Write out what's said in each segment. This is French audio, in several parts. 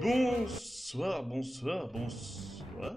Bonsoir, bonsoir, bonsoir.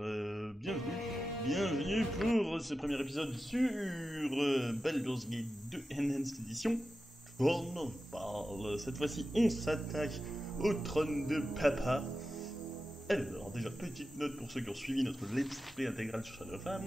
euh, bienvenue, bienvenue pour ce premier épisode sur euh, Baldur's Gate 2 Enhanced Edition. Ball. Cette fois-ci, on s'attaque au trône de Papa. Alors, déjà, petite note pour ceux qui ont suivi notre let's play intégral sur Shadowfan.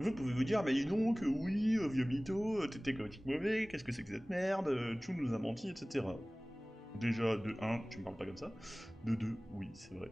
Vous pouvez vous dire, mais dis donc, oui, euh, vieux mytho, euh, t'étais chaotique mauvais, qu'est-ce que c'est que cette merde, Chum nous a menti, etc. Déjà, de 1, tu me parles pas comme ça. De 2, oui, c'est vrai.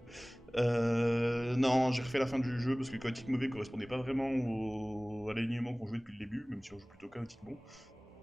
Euh, non, j'ai refait la fin du jeu parce que chaotique mauvais correspondait pas vraiment au, à l'alignement qu'on jouait depuis le début, même si on joue plutôt chaotique bon.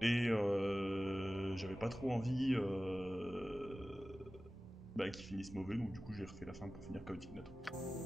Et euh, j'avais pas trop envie euh, bah, qu'il finisse mauvais, donc du coup j'ai refait la fin pour finir chaotique neutre.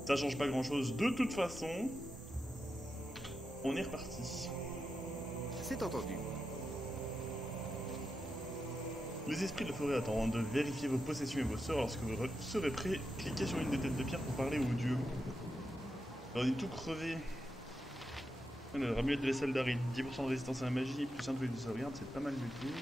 Ça change pas grand chose de toute façon. On est reparti. C'est entendu. Les esprits de la forêt attendent de vérifier vos possessions et vos sorts lorsque vous re- serez prêt. Cliquez sur une des têtes de pierre pour parler aux dieux. Alors, on est tout crevé. Alors, amulette de la salle d'arrêt, 10% de résistance à la magie, plus un truc de sauvegarde, c'est pas mal du tout.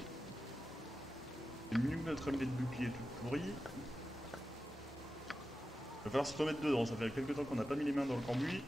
C'est mieux que notre amulette de bouclier toute pourrie. Il va falloir se remettre dedans, ça fait quelques temps qu'on n'a pas mis les mains dans le cambouis.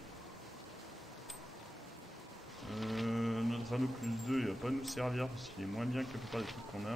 Euh, notre anneau plus 2 il va pas nous servir parce qu'il est moins bien que la plupart des trucs qu'on a.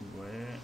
Ouais.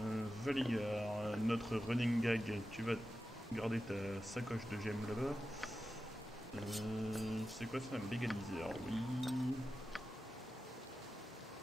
Euh, Valigar, notre running gag, tu vas garder ta sacoche de gemmes là-bas. Euh, c'est quoi ça, un légaliseur Oui.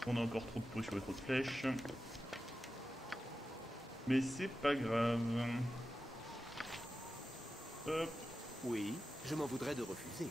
On a encore trop de potions et trop de flèches. Mais c'est pas grave. Hop. Oui, je m'en voudrais de refuser.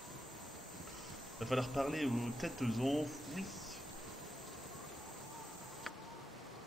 Va falloir parler aux têtes enfouies.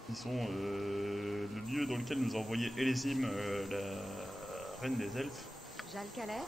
Qui sont euh, le lieu dans lequel nous a envoyé Elésim, euh, la reine des elfes. Jalcalès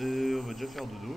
Euh, on va déjà faire dodo.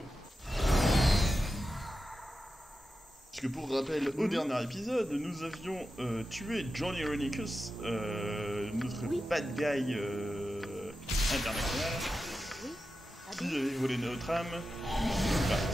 Parce que pour rappel, au dernier épisode, nous avions euh, tué Johnny Renicus, euh, notre Oui. bad guy euh, international, qui avait volé notre âme.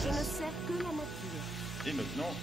Je ne sers que la nature. Et maintenant,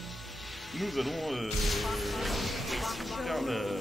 nous allons euh, faire, le,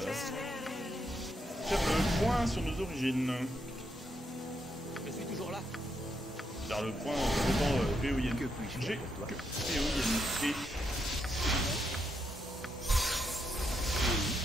faire le point sur nos origines. Je suis toujours là. Faire le point en faisant euh, POIN. Que puis-je G faire pour toi POINT.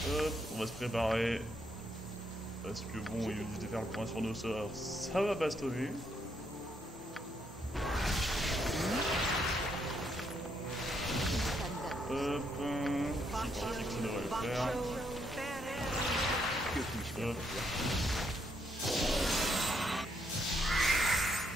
Hop, on va se préparer. Parce que bon, il nous de faire le point sur nos sorts. Ça va bastonner. Ça me Hop, euh, ça devrait le faire. Que puis-je faire Hop.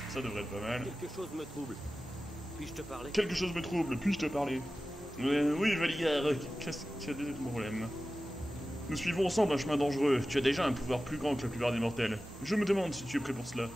Ça devrait être pas mal. Quelque chose me trouble. Puis-je te parler? Quelque chose me trouble, puis-je te parler? Euh, Oui, Valigar, qu'est-ce qu'il y a de problème? Nous suivons ensemble un chemin dangereux. Tu as déjà un pouvoir plus grand que la plupart des mortels. Je me demande si tu es prêt pour cela.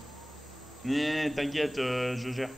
Eh, t'inquiète, euh, je gère.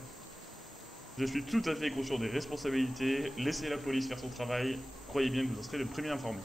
Je suis tout à fait conscient des responsabilités. Laissez la police faire son travail. Croyez bien que vous en serez le premier informé.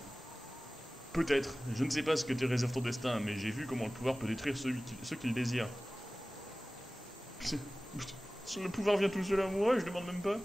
Peut-être. Je ne sais pas ce que te réserve ton destin, mais j'ai vu comment le pouvoir peut détruire celui qui- ceux qui le le pouvoir vient tout seul à moi, je demande même pas.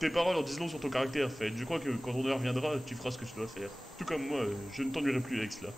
Tes paroles en disent long sur ton caractère, Fed. Je crois que quand ton heure viendra, tu feras ce que tu dois faire. Tout comme moi, je ne t'ennuierai plus avec cela.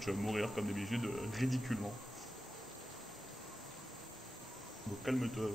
Tu vas mourir comme d'habitude, euh, ridiculement. Bon, calme-toi.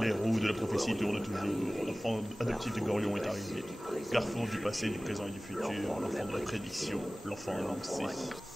Les roues de la prophétie tournent toujours. L'enfant adoptif de Gorion est arrivé. Carrefour du passé, du présent et du futur. L'enfant de la prédiction. L'enfant annoncé.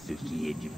Ce qui est du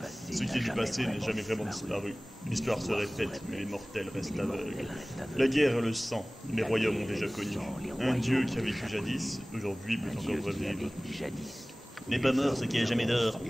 passé. N'est jamais vraiment disparu. L'histoire se répète, mais les mortels restent aveugles. La guerre et le sang, les royaumes ont déjà connu. Un dieu qui a vécu jadis, aujourd'hui peut encore revivre. N'est pas mort ce qui est jamais d'or.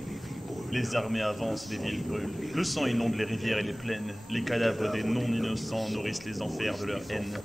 Les armées avancent, les villes brûlent. Le sang inonde les rivières et les plaines. Les cadavres des non-innocents nourrissent les enfers de leur haine.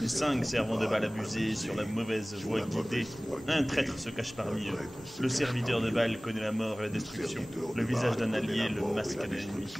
Les cinq servants de Baal abusés sur la mauvaise voie guidée. Un traître se cache parmi eux. Le serviteur de Baal connaît la mort et la destruction. Le visage d'un allié, le masque d'un ennemi.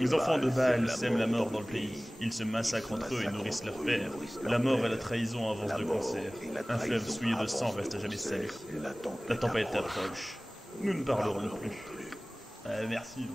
Les enfants de Baal sèment la mort dans le pays. Ils se massacrent entre eux et nourrissent leurs pères. La mort et la trahison avancent de concert. Un fleuve souillé de sang reste à jamais sali. La tempête approche. Nous ne parlerons plus. Euh, merci.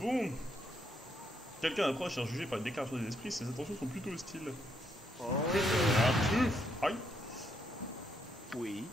Bon. Quelqu'un approche à jugé par une déclaration des esprits, ses intentions sont plutôt hostiles. Oh. Aïe. Oui.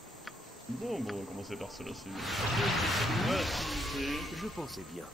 Bon, bon, on va commencer par cela, c'est Je pensais bien.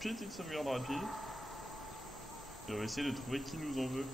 Petite sauvegarde rapide. On va essayer de trouver qui nous en veut.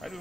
Allô?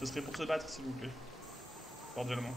Ce serait pour se battre, s'il vous plaît. Cordialement.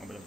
Ah bah là, là.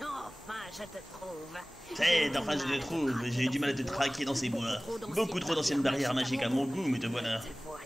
Enfin, je te trouve. Fed, enfin je te trouve, j'ai eu du mal à te traquer dans ces bois. Beaucoup trop d'anciennes barrières magiques à mon goût, mais te voilà. Te voilà.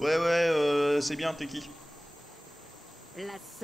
Ouais, ouais, euh, c'est bien, t'es qui?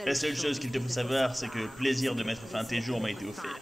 La seule, chose qu'il te faut savoir, c'est que le plaisir de mettre fin à tes jours m'a été offert.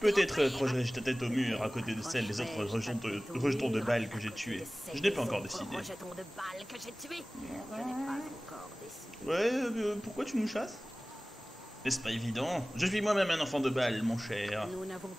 Peut-être offerts. accrocherai-je ta tête au mur à côté de celle des autres rejetons de, balles que j'ai tués. Je n'ai pas encore décidé. Ouais, euh, pourquoi tu nous chasses? N'est-ce pas évident? Je suis moi-même un enfant de balle, mon cher.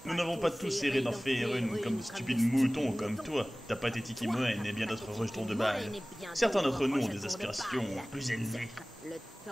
Nous n'avons pas tous erré d'en faire une comme de stupides moutons comme toi, ta pathétique Imoen et bien d'autres rejetons de balles. Certains d'entre nous ont des aspirations plus élevées.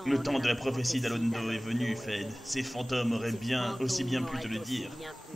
Le temps de la prophétie d'Alondo est venu, Fed. Ces fantômes auraient bien, aussi bien pu te le dire.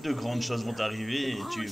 De grandes choses vont arriver et tu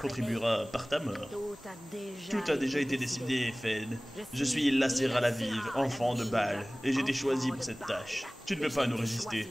contribueras par ta mort. Tout a déjà été décidé, Fed. Je suis Lacéra Vive, enfant de balle, et j'ai été choisi pour cette tâche. Tu ne peux pas nous résister.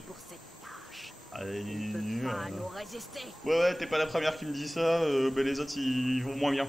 Ouais, ouais, t'es pas la première qui me dit ça, euh, les autres ils vont moins bien.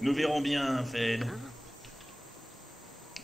Nous verrons bien, Fed.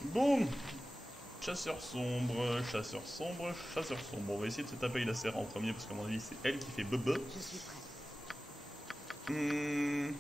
Bon, chasseur sombre, chasseur sombre, chasseur sombre. On va essayer de se taper la serre en premier parce qu'à mon avis c'est elle qui fait bebe. Je suis prête. Hmm.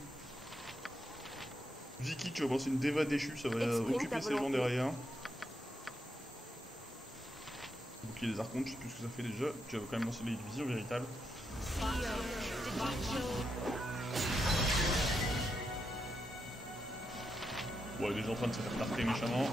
Vicky, tu vas lancer une déva déchue, ça va Exprime occuper ces gens derrière. Bouclier des archontes, je sais plus ce que ça fait déjà. Tu vas quand même lancer les visions véritables. Ouais, il est déjà en train de se faire tarter méchamment.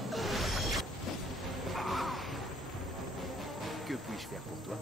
Que puis-je faire pour toi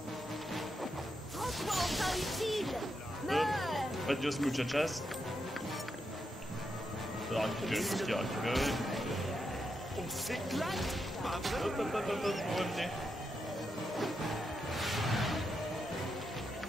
Rends-toi enfin utile. Hop, adios muchachas. Va récupérer tout ce qu'il y a à récupérer. On s'éclate Pas vrai Hop, hop, hop, hop, hop, on revenait.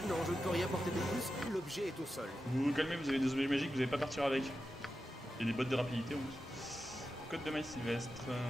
Non, je ne peux rien porter de plus. L'objet est au sol. Vous vous calmez, vous avez des objets magiques, vous n'allez pas partir avec. Il y a des bottes de rapidité en plus. Code de maille sylvestre. euh,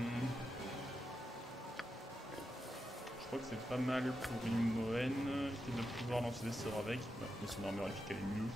Je crois que c'est pas mal pour une moine qui de pouvoir lancer des sorts avec. Ouais, mais son armure elle est mieux.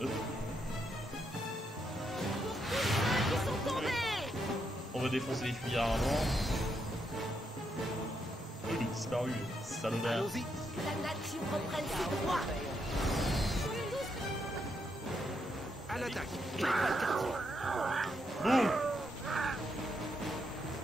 Hop. On va défoncer les fuyards avant. Il est disparu, salopard. Allons-y La nature reprenne ses droits. À l'attaque Et pas le quartier. Boum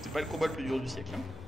C'est pas le combat le plus dur du siècle. Hein.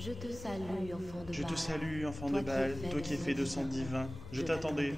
Je te salue, enfant de Je te Baal. salue, enfant Toi de qui balle, es fait toi de qui es sang fait de sang divin. Je t'attendais.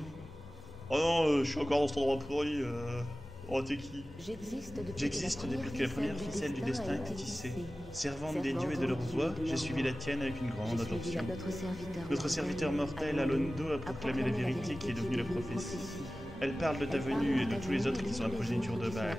Oh non, euh, je suis encore dans cet endroit pourri. Euh... Oh, t'es qui? J'existe depuis, que la première ficelle du destin été tissée. Servante des dieux et de leur voix, j'ai suivi la tienne avec une grande attention. Notre serviteur mortel, Alondo, a proclamé la vérité qui est devenue la prophétie. Elle parle de ta venue et de tous les autres qui sont la progéniture de Baal.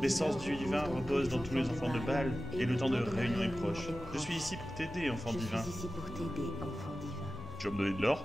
L'essence du divin repose dans tous les enfants de Baal et le temps de réunion est proche. Je suis ici pour t'aider, enfant Je divin. suis ici pour t'aider, enfant divin. Tu vas me donner de l'or?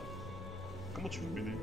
Comment tu veux m'aider?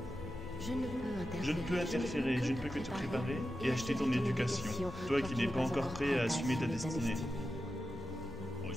Je ne peux interférer. Je ne peux interférer, je ne peux que te préparer et acheter ton éducation. Toi qui n'es pas encore prêt à assumer ta destinée.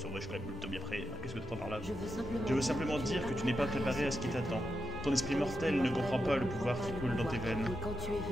Vrai, je suis quand même plutôt bien prêt. Qu'est-ce que tu entends par là Je veux simplement, Je veux simplement dire que tu n'es pas préparé à ce qui t'attend. Ton esprit mortel ne comprend pas le pouvoir qui coule dans tes veines.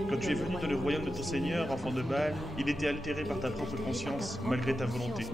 Quand tu es venu dans le royaume de ton Seigneur, enfant de Baal, il était altéré par ta propre conscience, malgré ta volonté.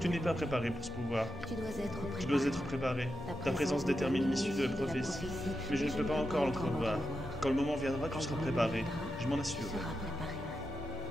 Tu n'es pas préparé pour ce pouvoir. Tu dois être préparé. Tu dois être préparé. Ta présence détermine l'issue de la prophétie. Mais je ne peux pas encore l'entrevoir. Quand le moment viendra, tu seras préparé. Je m'en assure.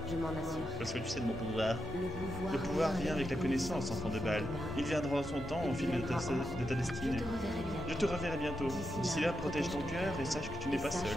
Je m'en assure. Parce que tu sais de mon pouvoir. Le pouvoir, Le pouvoir vient avec la connaissance, enfant de Baal. Il viendra en son temps au fil de ta, de ta Je destinée. Je te reverrai bientôt. D'ici là, protège ton cœur et sache que tu n'es pas seul.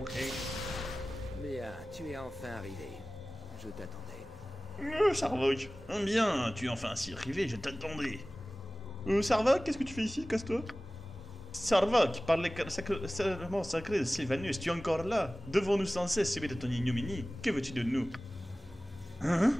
Ok. Bien, tu es enfin arrivé. Je t'attendais. Euh, Sarvok. Hum, bien, tu es enfin ainsi arrivé, je t'attendais. Euh, Sarvok, qu'est-ce que tu fais ici Casse-toi? Sarvok, par les sacre- serments sacrés de Sylvanus, tu es encore là? Devons-nous sans cesse subir ton ignominie? Que veux-tu de nous? Hein?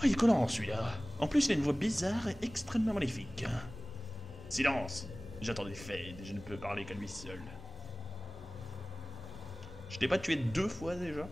Ah, il est collant celui-là. En plus, il a une voix bizarre et extrêmement maléfique. Silence J'attendais Fade, je ne peux parler qu'à lui seul. Je t'ai pas tué deux fois déjà?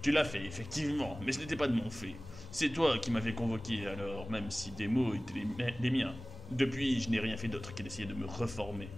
Tu l'as fait, effectivement, mais ce n'était pas de mon fait. C'est toi qui m'avais convoqué alors, même si des mots étaient les miens. Depuis, je n'ai rien fait d'autre que d'essayer de me reformer.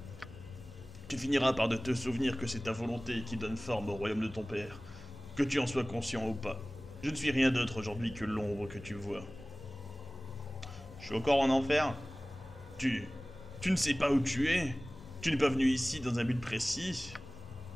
Tu finiras par te souvenir que c'est ta volonté qui donne forme au royaume de ton père, que tu en sois conscient ou pas. Je ne suis rien d'autre aujourd'hui que l'ombre que tu vois. Je suis encore en enfer Tu... Tu ne sais pas où tu es Tu n'es pas venu ici dans un but précis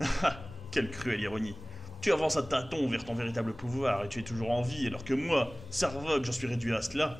Ah, Quelle cruelle ironie Tu avances à tâtons vers ton véritable pouvoir et tu es toujours en vie alors que moi, Sarvok, j'en suis réduit à cela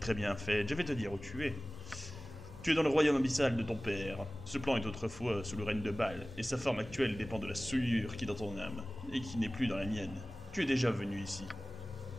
Très bien fait, je vais te dire où tu es. Tu es dans le royaume abyssal de ton père. Ce plan est autrefois sous le règne de Baal, et sa forme actuelle dépend de la souillure qui est dans ton âme, et qui n'est plus dans la mienne. Tu es déjà venu ici.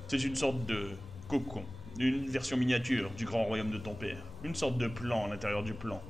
C'est une sorte de cocon, une version miniature du grand royaume de ton père, une sorte de plan à l'intérieur du plan.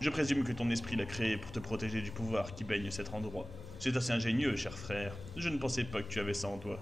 Je présume que ton esprit l'a créé pour te protéger du pouvoir qui baigne cet endroit. C'est assez ingénieux, cher frère. Je ne pensais pas que tu avais ça en toi.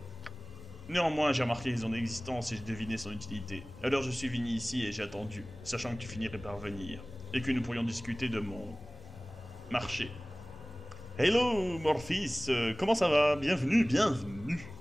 Néanmoins, j'ai remarqué son existence et j'ai deviné son utilité. Alors je suis venu ici et j'ai attendu, sachant que tu finirais par venir, et que nous pourrions discuter de mon marché. Hello, Morphis, euh, comment ça va? Bienvenue, bienvenue.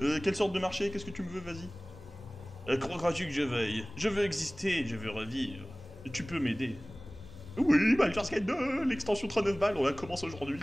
Euh, quelle sorte de marché? Qu'est-ce que tu me veux? Vas-y. Euh, Crois-tu que je veuille? Je veux exister, je veux revivre. Tu peux m'aider. Oui, Baldur's Gate 2, l'extension 39 balles, on la commence aujourd'hui.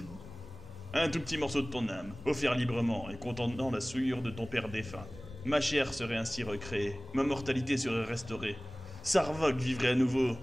Un tout petit morceau de ton âme, offert librement et contenant la souillure de ton père défunt. Ma chair serait ainsi recréée, ma mortalité serait restaurée. Sarvok vivrait à nouveau.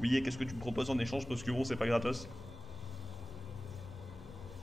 Oui, qu'est-ce que tu me proposes en échange Parce que bon, c'est pas gratos.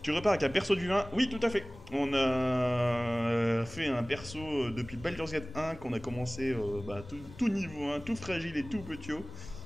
Tu repars avec un perso du 1 Oui, tout à fait. On a fait un perso euh, depuis Baldur's Gate 1 qu'on a commencé euh, bah, tout, tout niveau 1, tout fragile et tout petit.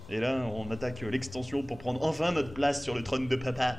Et là, on attaque euh, l'extension pour prendre enfin notre place sur le trône de papa.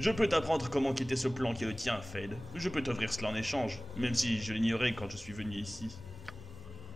Je peux t'apprendre comment quitter ce plan qui le tien, Fed. Je peux t'offrir cela en échange, même si je l'ignorais quand je suis venu ici.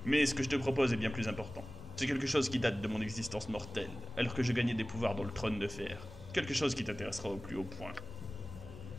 Mais ce que je te propose est bien plus important. C'est quelque chose qui date de mon existence mortelle, alors que je gagnais des pouvoirs dans le trône de fer. Quelque chose qui t'intéressera au plus haut point.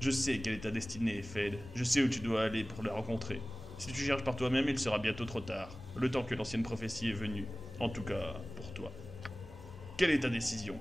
Je sais quelle est ta destinée, Fed. Je sais où tu dois aller pour la rencontrer. Si tu cherches par toi-même, il sera bientôt trop tard. Le temps que l'ancienne prophétie est venue. En tout cas, pour toi. Quelle est ta décision?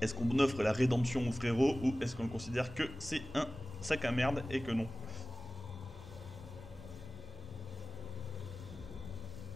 Est-ce qu'on offre la rédemption au frérot ou est-ce qu'on considère que c'est un sac à merde et que non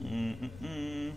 Hum, hum, hum.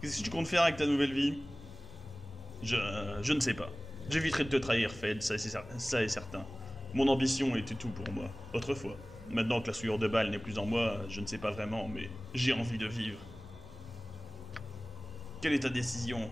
Qu'est-ce que tu comptes faire avec ta nouvelle vie? Je, ne sais pas. J'éviterai de te trahir, Fed, ça, ça est certain. Mon ambition était tout pour moi, autrefois. Maintenant que la souillure de balle n'est plus en moi, je ne sais pas vraiment, mais j'ai envie de vivre. Quelle est ta décision?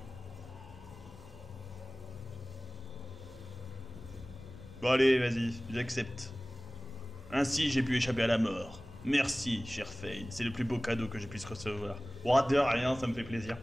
Bon allez, vas-y, j'accepte. Ainsi, j'ai pu échapper à la mort. Merci, cher Fade, c'est le plus beau cadeau que je puisse recevoir. Bon, de rien, ça me fait plaisir.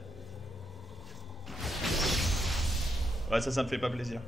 Ouais, ça, ça me fait pas plaisir.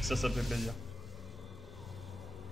Ça, ça me fait plaisir.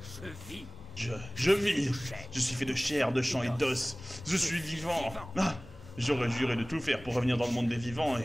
Je vis. Je, je vis. Je suis fait de chair, de sang et d'os. Je suis vivant. Ah, J'aurais juré de tout faire pour revenir dans le monde des vivants et...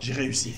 J'ai réussi.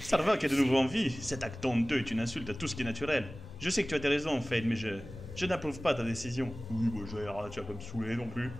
Sarvak est de nouveau en vie. Cet acte honteux est une insulte à tout ce qui est naturel. Je sais que tu as tes raisons, Fade, mais je... Je n'approuve pas ta décision. Oui, bon, j'ai- tu vas pas me saouler non plus.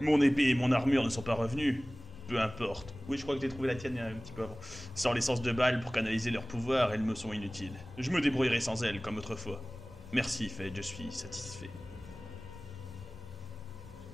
Mon épée et mon armure ne sont pas revenus. Peu importe. Oui, je crois que j'ai trouvé la tienne un petit peu avant. Sans l'essence de balle pour canaliser leur pouvoir, elles me sont inutiles. Je me débrouillerai sans elles, comme autrefois. Merci, Fade, je suis satisfait.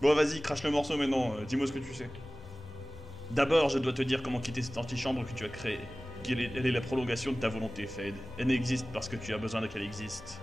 Bon, vas-y, crache le morceau maintenant. euh, Dis-moi ce que tu sais. D'abord, je dois te dire comment quitter cette antichambre que tu as créée. Elle est la prolongation de ta volonté, Fade. Elle n'existe parce que tu as besoin qu'elle existe.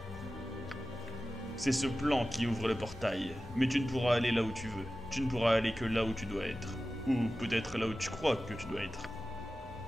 C'est ce plan qui ouvre le portail, mais tu ne pourras aller là où tu veux. Tu ne pourras aller que là où tu dois être. Ou peut-être là où tu crois que tu dois être.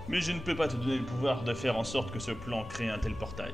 Mais je ne peux pas te donner le pouvoir de faire en sorte que ce plan crée un tel portail.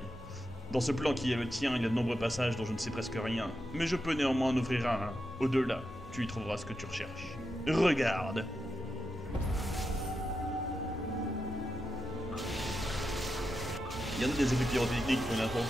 Dans ce plan qui est le tien, il y a de nombreux passages dont je ne sais presque rien, mais je peux néanmoins en ouvrir un. Au-delà, tu y trouveras ce que tu recherches. Regarde Il y en a des effets pyrotechniques pour.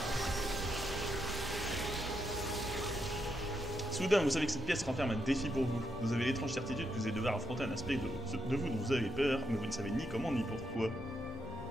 Soudain, vous savez que cette pièce renferme un défi pour vous. Vous avez l'étrange certitude que vous allez devoir affronter un aspect de, de vous dont vous avez peur, mais vous ne savez ni comment ni pourquoi.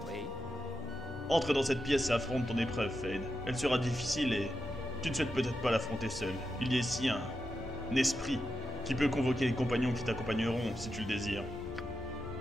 Oui. Entre dans cette pièce et affronte ton épreuve, Fade. Elle sera difficile et tu ne souhaites peut-être pas l'affronter seul. Il y a ici un, un esprit qui peut convoquer les compagnons qui t'accompagneront si tu le désires.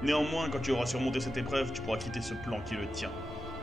Néanmoins, quand tu auras surmonté cette épreuve, tu pourras quitter ce plan qui est le tien.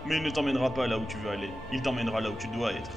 Mais il ne t'emmènera pas là où tu veux aller. Il t'emmènera là où tu dois être.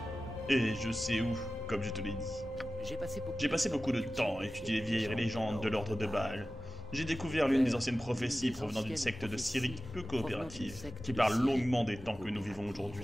Et je sais où, comme je te l'ai dit. J'ai passé beaucoup, J'ai passé beaucoup de temps à étudier les vieilles légendes de l'ordre de Baal. J'ai découvert l'une des anciennes prophéties provenant d'une secte de Syrie peu coopérative, qui parle longuement des temps que nous vivons aujourd'hui.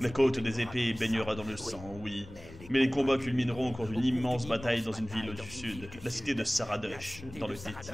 La côte des, épées baignera dans le sang, oui. Mais les combats culmineront au cours d'une immense bataille dans une ville du sud, la cité de Saradosh, dans le Téti.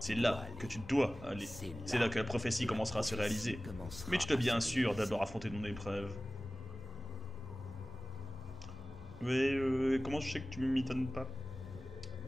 C'est là que tu dois aller. C'est là que la prophétie commencera à se réaliser. Mais tu dois bien sûr d'abord affronter ton épreuve. Mais euh, comment je sais que tu m'étonnes pas?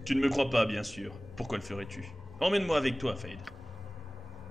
Tu ne me crois pas, bien sûr. Pourquoi le ferais-tu? Emmène-moi avec toi, Fade.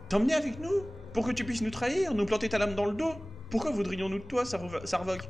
T'emmener avec nous? Pour que tu puisses nous trahir, nous planter ta lame dans le dos Pourquoi voudrions-nous de toi, Sarv- Sarvok?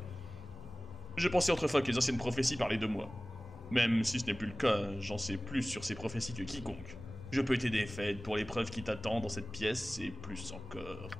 Je pensais autrefois que les anciennes prophéties parlaient de moi. Même si ce n'est plus le cas, j'en sais plus sur ces prophéties que quiconque. Je peux t'aider, Fade, pour l'épreuve qui t'attend dans cette pièce et plus encore.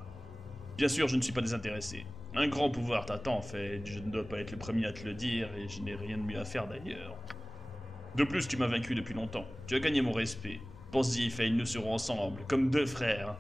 Bien sûr, je ne suis pas désintéressé. Un grand pouvoir t'attend, en fait. Je ne dois pas être le premier à te le dire, et je n'ai rien de mieux à faire d'ailleurs. De plus, tu m'as vaincu depuis longtemps. Tu as gagné mon respect. Pense-y, Fane, nous serons ensemble, comme deux frères.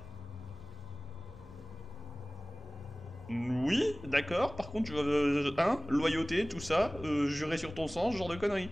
Oui, d'accord. Par contre, tu vas... euh, hein Loyauté, tout ça, euh, jurer sur ton sang, genre de conneries.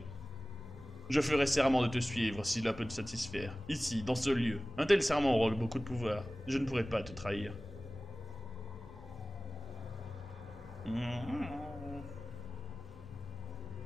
Je ferai serment de te suivre, si cela peut te satisfaire. Ici, dans ce lieu. Un tel serment aura beaucoup de pouvoir. Je ne pourrai pas te trahir.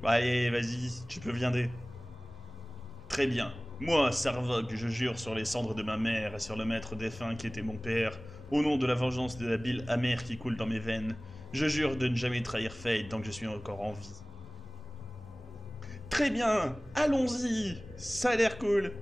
Allez, vas-y, tu peux viander. Très bien. Moi, Sarvok, je jure sur les cendres de ma mère et sur le maître défunt qui était mon père, au nom de la vengeance de la bile amère qui coule dans mes veines, je jure de ne jamais trahir Fate tant que je suis encore en vie. Très bien, allons-y, ça a l'air cool.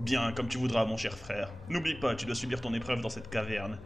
Bien, comme tu voudras, mon cher frère. N'oublie pas, tu dois subir ton épreuve dans cette caverne.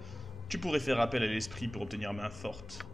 Tu pourrais faire appel à l'esprit pour obtenir main forte.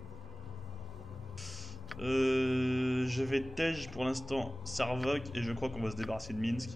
Euh, je vais tège pour l'instant Sarvok et je crois qu'on va se débarrasser de Minsk.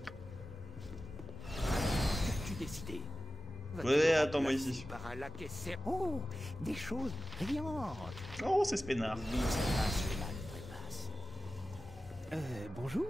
Qu'as-tu décidé Ouais, attends-moi ici. Par un Oh, des choses brillantes. Oh, c'est trépasse. Euh, bonjour.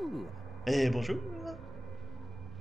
Eh, bonjour.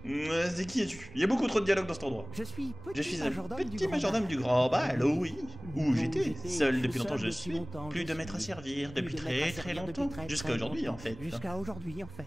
Euh, c'est qui es-tu Il y a beaucoup trop de dialogues dans cet endroit. Je suis petit Je suis majordome petit du majordome du Grand Bal, oh oui. Où j'étais, seul depuis longtemps je suis. Plus de maître à servir depuis de très très longtemps. Jusqu'à aujourd'hui en fait. Jusqu'à aujourd'hui en fait.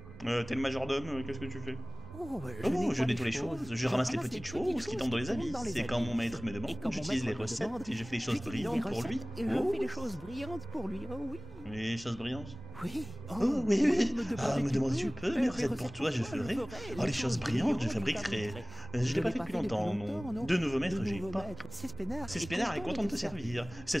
Euh, T'es le majordome, euh, qu'est-ce que tu fais? Oh, Oh, je nettoie les choses, je ramasse les petites choses qui tombent dans les habits. C'est quand mon maître me demande, j'utilise les maître recettes et je fais des choses brillantes les pour lui. Et je Oh, fais des choses brillantes pour lui, oh oui. Les choses brillantes Oui. Oh, oui, oui. me Ah, me demandais-tu demander tu peux, mes Eh, recettes pour toi, je ferai. Oh, les choses brillantes, je fabriquerai. Euh, Je l'ai pas fait depuis longtemps, non. De nouveaux maîtres, j'ai pas. C'est Spénard. C'est Spénard est content de te servir. C'est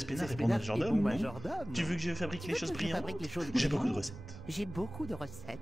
Spénard est bon majordome, non. Tu veux que je fabrique les choses je brillantes les J'ai beaucoup de recettes. J'ai beaucoup de recettes.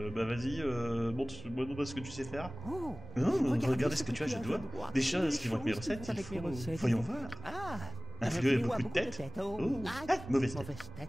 Euh, bah vas-y, euh, montre-moi ce que tu sais faire. Oh, Oh, regardez ce que tu as, je dois. Des choses qui vont avec mes recettes, il avec mes faut... recettes. Voyons voir. Ah Un fléau et beaucoup de têtes. Oh, Oh, ah, ah, mauvaise tête. tête.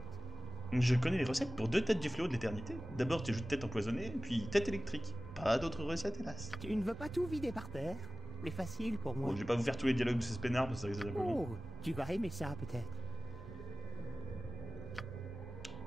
Je connais les recettes pour deux têtes du fléau de l'éternité. D'abord, tu ajoutes tête empoisonnée, puis tête électrique. Pas d'autres recettes, hélas. Tu ne veux pas tout vider par terre? C'est facile pour moi. Bon, je vais pas vous faire tous les dialogues de ces spénards parce que ça risque. Oh, tu vas aimer ça peut-être.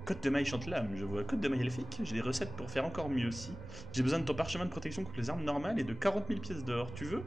Côte de maille chante l'âme, je vois. Côte de maille elfique, j'ai des recettes pour faire encore mieux aussi. J'ai besoin de ton parchemin de protection contre les armes normales et de 40 000 pièces d'or. Tu veux?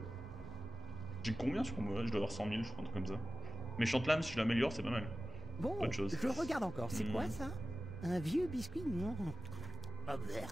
J'ai combien sur moi? Je dois avoir 100 000, je crois, un truc comme ça. Mais chante l'âme, si je l'améliore, c'est pas mal. Bon, Bonne chose. je regarde encore. C'est Hmm. quoi ça? Un vieux biscuit? Non. Ah, merde.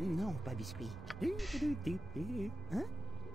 Non, pas biscuit. Hein?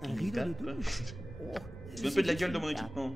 Un rideau de douche Oh, un c'est peu de la gueule de mon équipement.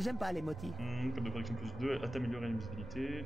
J'aime pas les motifs. Hmm, code de protection plus 2, à t'améliorer la visibilité.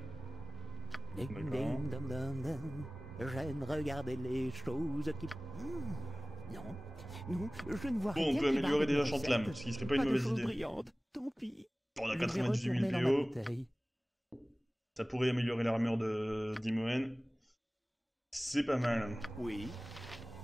J'aime regarder les choses qui... Non, non, je ne vois Bon, on peut qui améliorer déjà recettes. ce qui serait pas une de mauvaise idée. Tant pis. On a Je vais 98 000 retourner dans ma PO. Ça pourrait améliorer l'armure de d'Imoen. C'est pas mal. Oui.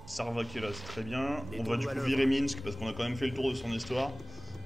Sarvok est là, c'est très bien. On va du coup virer Minsk parce qu'on a quand même fait le tour de son histoire.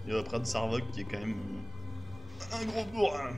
Et on va prendre Sarvok qui est quand même un gros bourrin.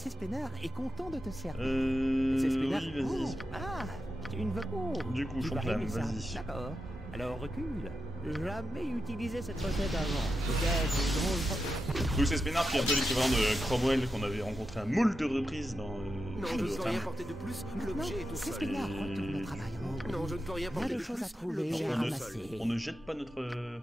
Cespenar est content de te servir. Euh... Oui, vas-y. Oh, ah, tu ne veux pas. Du coup, ça. vas-y. D'accord. Alors recule. Jamais utilisé cette recette avant. Le... Donc c'est Spénard qui est un peu l'équivalent de Cromwell qu'on avait rencontré à moult reprises dans... Euh, Non, je ne peux rien porter de plus. L'objet est au sol. Cespenar retourne au travail. Non, je ne peux rien porter de plus. à trouver ne, on ne jette pas notre... euh,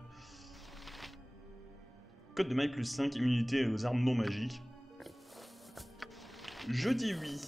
Code de maille plus 5, immunité aux armes non magiques. Je dis oui.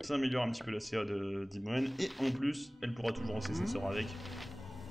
Ça améliore un petit peu la CA de d'Imoen. Et en plus, elle pourra toujours lancer ses sorts avec.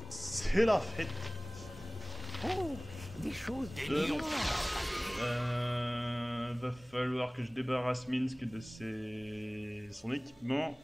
C'est la fête Oh, des choses Euh, délirantes. Euh, va falloir que je débarrasse Minsk de ses... son équipement.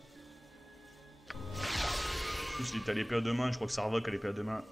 En plus, il est à l'épée à deux mains, je crois que Sarvok à l'épée à deux mains.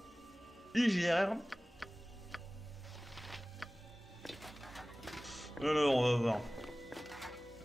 Il gère. Alors, on va voir.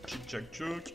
Chic chac choc.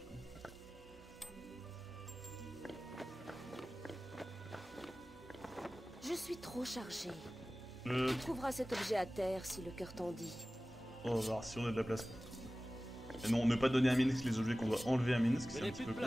Je suis trop chargée. Euh, Tu trouveras cet objet à terre si le cœur t'en dit? on va voir si on a de la place. Et non, ne pas donner à Minsk les objets qu'on doit enlever à Minsk, c'est un petit peu con.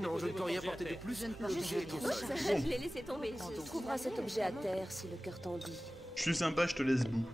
Non, je ne peux rien porter de plus. Je trop sol. chargée. Je l'ai laissé tomber. Tu trouveras cet objet à terre si le cœur t'en dit? Je suis sympa, je te laisse bout.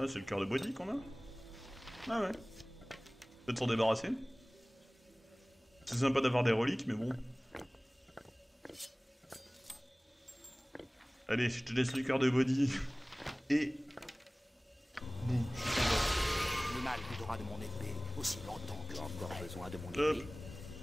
Ah, c'est le cœur de body qu'on a Ah ouais. Peut-être s'en débarrasser C'est sympa d'avoir des reliques, mais bon. Allez, je te laisse le cœur de body. Et... Boum, je suis sympa. Le mal goûtera de mon épée aussi longtemps que j'ai encore besoin de mon Hop. épée.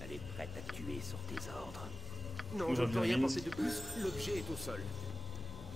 Elle est prête à tuer sur tes ordres. Non, je ne peux rien porter de plus. L'objet est au sol.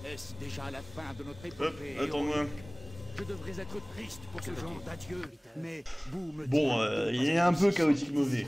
Est-ce déjà la fin de notre Hop, épopée attends-moi. Je devrais être triste pour ce genre d'adieu, mais vous me Bon, euh, il est un peu chaotique mauvais.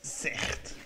Certes.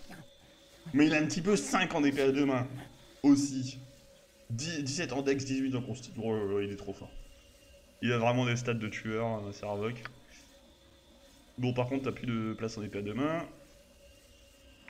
Mais il a un petit peu 5 en épée à deux mains. Aussi. 10 17 en dex, 18 en consti. Oh il est trop fort. Il a vraiment des stats de tueur, euh, Servok. Bon, par contre, t'as plus de place en épée à deux mains.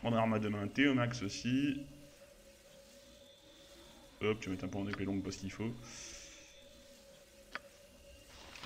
En arme à deux mains, t'es au max aussi. Hop, tu mets un point en épée longue parce qu'il faut.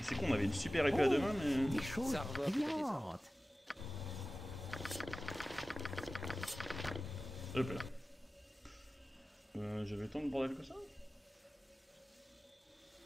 C'est con, on avait une super épée à deux mains, mais... Des choses brillantes. Hop là. Euh, J'avais tant de bordel que ça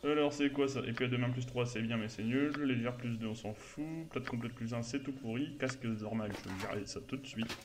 Alors c'est quoi ça? Épée à deux mains plus 3 c'est bien mais c'est nul. Légère plus 2 on s'en fout. Plate complète plus 1 c'est tout pourri. Casque normal je vais garder ça tout de suite.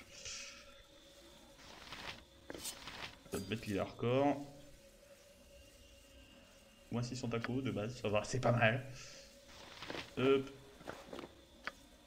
Ça te mettre les hardcore. Moins 6 en taco de base, ça va, c'est pas mal. Hop.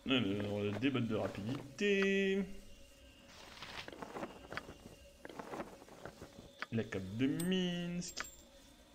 Alors, des bottes de rapidité. La cape de Minsk.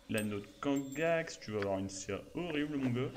L'anneau de Kangax. Tu vas avoir une CA horrible, mon gars.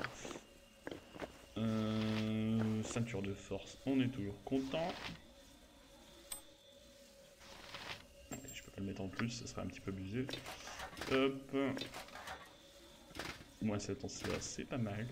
Euh, ceinture de force, on est toujours content. Je peux pas le mettre en plus, ça serait un petit peu abusé. Hop. Moins 7 en CA, c'est pas mal.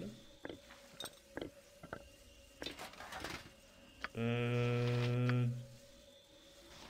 Euh...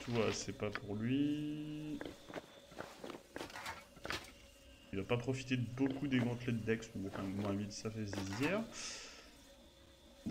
Toi, c'est pas pour lui. Il va pas profiter de beaucoup des gantelets de Dex, moins 8, ça fait zizière.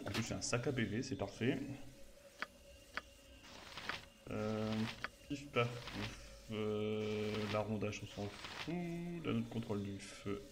En plus, c'est un sac à PV, c'est parfait. Euh, pif paf. Euh, la rondage, on s'en fout. La note contrôle du feu,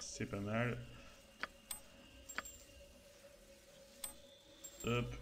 c'est pas mal. Hop.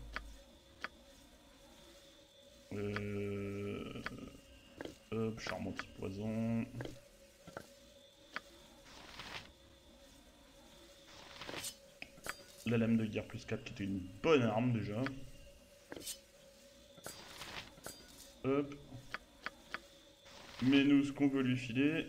Euh... Hop, charmant petit poison. La lame de guerre plus 4 qui était une bonne arme déjà. Hop. Mais nous ce qu'on veut lui filer.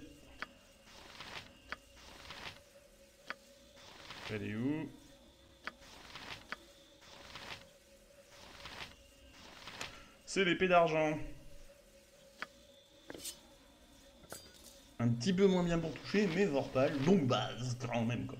Elle est où? C'est l'épée d'argent. Un petit peu moins bien pour toucher, mais Vorpal, donc base quand même quoi.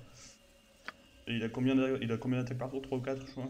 Et il a combien d'attaques par tour 3 ou 4 je crois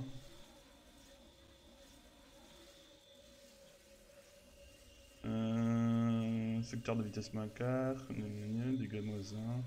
Euh, Secteur de vitesse gna gna, dégâts moisins.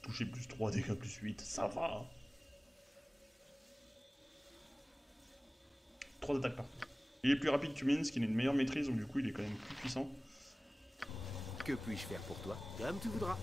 Toucher plus 3, dégâts plus 8, ça va. 3 attaques par tour. Il est plus rapide que Minsk, il a une meilleure maîtrise, donc du coup il est quand même plus puissant. Que puis-je faire pour toi Comme tu voudras.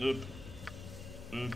Hop. Hop.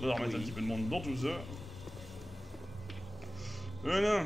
On va remettre un petit peu de monde dans tout ça. Voilà.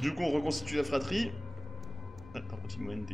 Du coup, on reconstitue la fratrie. Ah, par contre, Imoen,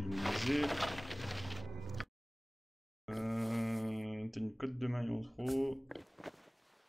une cote de maille en trop.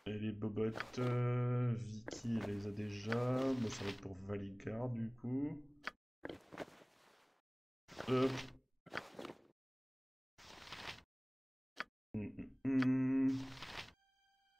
Et les bobottes, euh, Vicky elle les a déjà. Bah, ça va être pour Valigar du coup. Hop.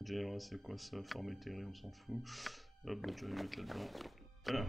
JRA, c'est quoi ça? Forme éthérée, on s'en fout. Hop, bah, mettre là-dedans. Voilà.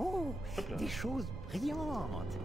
Oh, là. des choses brillantes.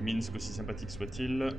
Minsk, aussi sympathique soit-il,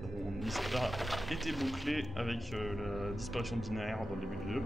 son histoire a été bouclée avec euh, la disparition de Dinaer dans le début du jeu,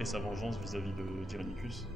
et sa vengeance vis-à-vis de Tyrannicus.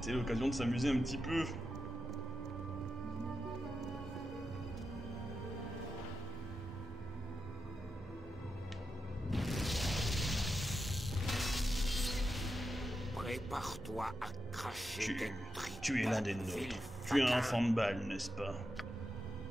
C'est l'occasion de s'amuser un petit peu. Prépare-toi à cracher Tu-. Tu es l'un des nôtres. Tu es un enfant de balle, n'est-ce pas?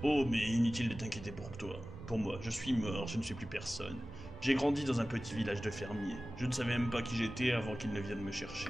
Oh, mais inutile de t'inquiéter pour toi. Pour moi, je suis mort, je ne suis plus personne. J'ai grandi dans un petit village de fermiers. Je ne savais même pas qui j'étais avant qu'ils ne viennent me chercher.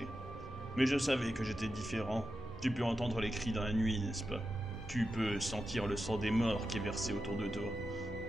Mais je savais que j'étais différent. Tu peux entendre les cris dans la nuit, n'est-ce pas? Tu peux sentir le sang des morts qui est versé autour de toi.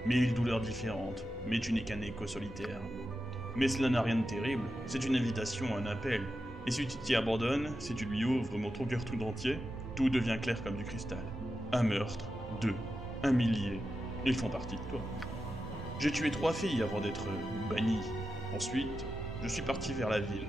Mille douleurs différentes, mais tu n'es qu'un écho solitaire. Mais cela n'a rien de terrible, c'est une invitation, un appel. Et si tu t'y abandonnes, si tu lui ouvres mon ton cœur tout entier, tout devient clair comme du cristal. Un meurtre, deux, un millier, ils font partie de toi. J'ai tué trois filles avant d'être banni. Ensuite, je suis parti vers la ville.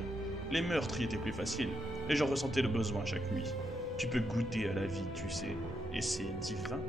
Les meurtres y étaient plus faciles, et j'en ressentais le besoin chaque nuit. Tu peux goûter à la vie, tu sais, et c'est divin.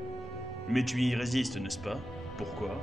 Mais tu y résistes, n'est-ce pas? Pourquoi?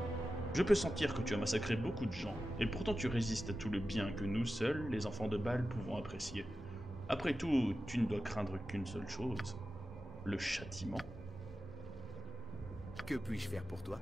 Je peux sentir que tu as massacré beaucoup de gens, et pourtant tu résistes à tout le bien que nous seuls, les enfants de Baal, pouvons apprécier. Après tout, tu ne dois craindre qu'une seule chose, le châtiment. Que puis-je faire pour toi?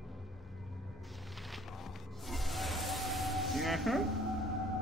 Mhm.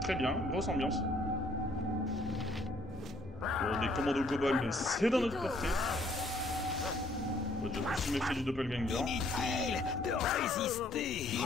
Très bien, grosse ambiance. Bon, des commandos kobolds, c'est dans notre portée. Déjà tous méfier du doppelganger. de résister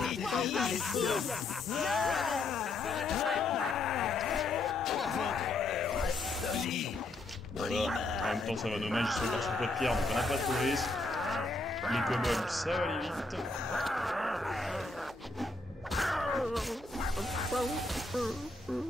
Voilà. En même temps, ça va dommage, ils sont encore sur pot de pierre, donc on n'a pas trop de risque. Les kobolds, ça va aller vite.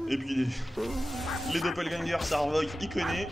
Et puis les, les doppelgangers, Sarvok, il connaît.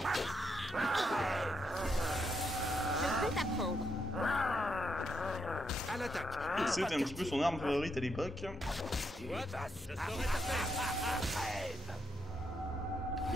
Je vais t'apprendre. À l'attaque C'était un petit peu son arme favorite à l'époque.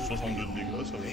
62 de dégâts, ça va.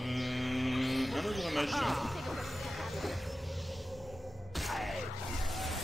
Euh, un autre mage.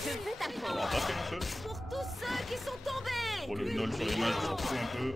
Je vais On t'apprendre. va pas faire un feu. Pour tous ceux qui sont tombés. Pour le nol sur les mages, on un peu.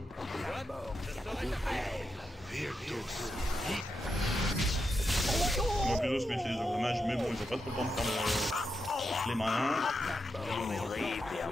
On va plutôt se méfier des ogres mages, mais bon, ils ont pas trop le temps de faire le- les malins.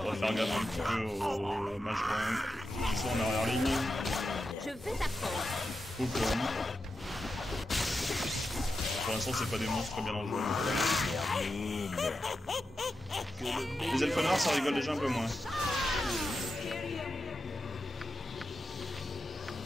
On va faire gaffe un petit peu aux mages quand même, qui sont en arrière ligne. Je vais t'apprendre. Au. Pour l'instant, c'est pas des monstres bien dangereux. Les elfes noirs, ça rigole déjà un peu moins.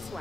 Soit.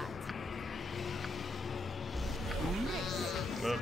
Hop.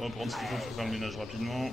On va prendre ce qu'il faut pour faire le ménage rapidement.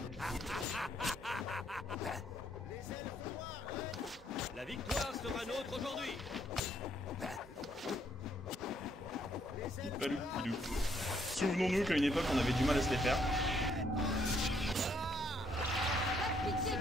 La victoire sera nôtre aujourd'hui. Souvenons-nous qu'à une époque, on avait du mal à se les faire. Pitié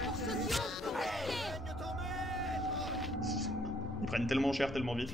prennent prennent tellement cher, tellement vite.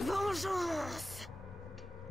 Vengeance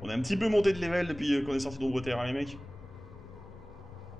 On a un petit peu monté de level depuis euh, qu'on est sorti d'Ombre-Terre, hein, les mecs.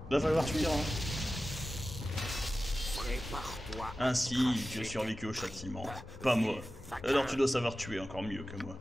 Va falloir tuer, hein. Ainsi, tu as survécu au châtiment. Pas moi. Alors tu dois savoir tuer encore mieux que moi.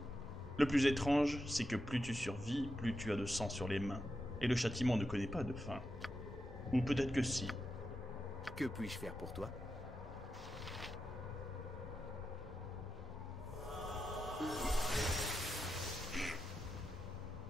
Le plus étrange, c'est que plus tu survis, plus tu as de sang sur les mains. Et le châtiment ne connaît pas de fin. Ou peut-être que si. Que puis-je faire pour toi?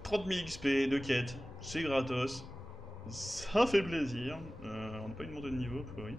30 000 XP de quête, c'est gratos. Ça fait plaisir. Euh, on n'a pas une montée de niveau, oui.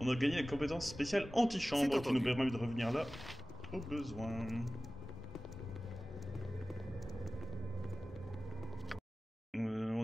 On a gagné la compétence spéciale antichambre qui nous permet de revenir là au besoin.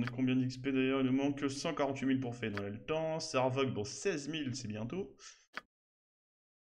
On combien d'XP d'ailleurs Il nous manque 148 000 pour faire dans le temps. Sarvog, bon 16 000 c'est bientôt.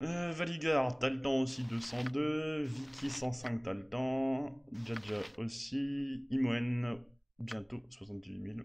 Euh, Valigar, t'as le temps aussi 202. Vicky 105, t'as le temps. Jaja aussi. Imoen, bientôt 78 000.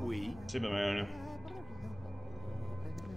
Oui. C'est pas mal.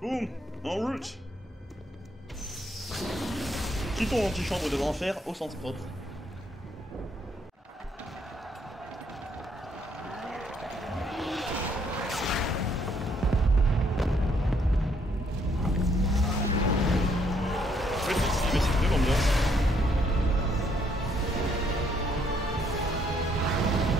Boum En route Quittons l'antichambre de l'enfer au sens propre.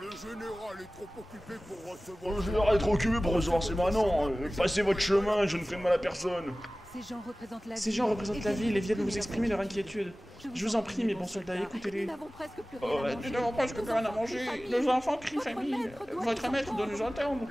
Le général est trop occupé pour recevoir... Le général est trop occupé pour recevoir ses maintenant. Passez votre chemin, je ne ferai de mal à personne. Ces gens représentent la Ces gens représentent la ville et viennent vous exprimer leur inquiétude. Je vous en prie, mes bons soldats, écoutez-les. Nous n'avons presque plus Oh, rien à ouais, manger. nous n'avons presque plus rien à manger. Nos enfants crient famille. Votre maître doit nous entendre.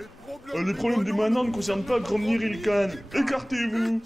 Euh, les problèmes du manant ne concernent pas Gromnir et Ilkan. Écartez-vous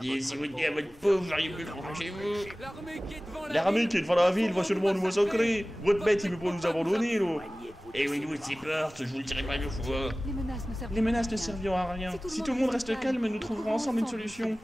Si vous dites à votre pauvre, vous. L'armée qui est devant la L'armée qui est devant la ville voit seulement nous massacrer. Votre bête, il veut pas nous abandonner, là. Et oui, nous, c'est portes, je vous le dirai pas deux fois. Les menaces ne serviront à rien. Si tout le monde reste calme, nous trouverons ensemble une solution.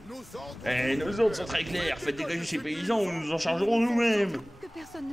Eh, nos ordres sont très clairs. Faites dégager ces paysans ou nous en chargerons nous-mêmes.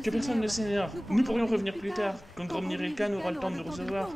Que personne ne s'énerve. Nous pourrions revenir plus tard, quand Gromnir Ilkan aura le temps de nous recevoir.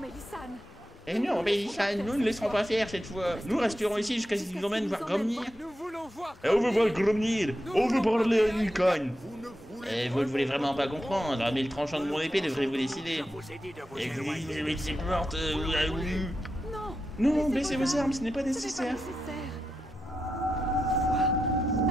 Et non, mais ça, nous ne laisserons pas faire cette fois. Nous resterons ici jusqu'à ce qu'ils nous emmènent voir Gromnir. Nous voulons voir Eh, on veut voir Gromnir. On veut parler à Ilkan. Et vous ne voulez vraiment pas comprendre, mais le tranchant de mon épée devrait vous décider. Et porte. euh, euh. Non, Non, baissez vos armes, ce n'est pas nécessaire. Quoi?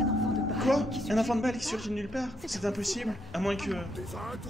Un enfant de balle Quoi qui Un enfant de balle qui surgit de nulle part? C'est impossible, à moins que...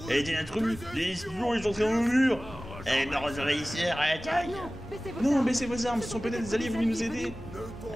Eh, des intrus. Des espions, ils sont entrés dans le mur. Eh, nos envahisseurs, attaque Non, baissez vos Non, armes. baissez vos armes, ce sont peut-être des alliés venus nous aider.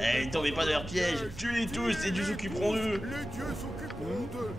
Eh, tombez pas dans leur piège. Tuez-les tous et Dieu s'occuperont d'eux. Les dieux s'occuperont d'eux.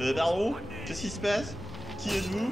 Euh, baron, qu'est-ce qui se passe? Qui êtes-vous?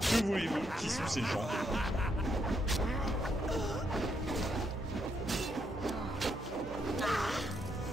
Que voulez-vous? Qui sont ces gens?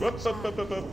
Hop, hop, hop, hop, hop.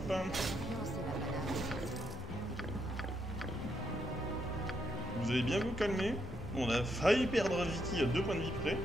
Vous allez bien vous calmer? On a failli perdre Vicky à deux points de vie près.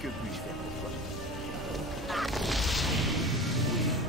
Que puis-je faire pour toi?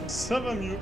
Ça va mieux.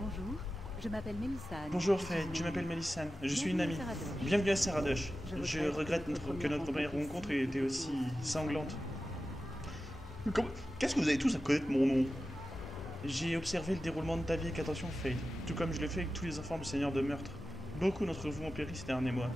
Bonjour, je m'appelle Mélissane. Bonjour Fred, je m'appelle Mélissane, je suis une amie. Bienvenue à Saradosh. Je regrette notre- que notre première rencontre ait été aussi sanglante. Qu'est-ce que vous avez tous à connaître mon nom J'ai observé le déroulement de ta vie avec attention, Fade, tout comme je l'ai fait avec tous les enfants du Seigneur de Meurtre. Beaucoup d'entre vous ont péri ces derniers mois.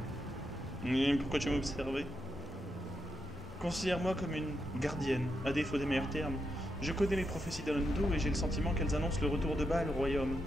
Pourquoi tu m'as observé? Considère-moi comme une gardienne, à défaut des meilleurs termes. Je connais les prophéties d'Alondo et j'ai le sentiment qu'elles annoncent le retour de Baal au royaume.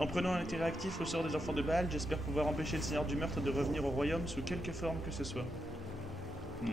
En prenant un intérêt actif au sort des enfants de Baal, j'espère pouvoir empêcher le Seigneur du Meurtre de revenir au royaume sous quelque forme que ce soit.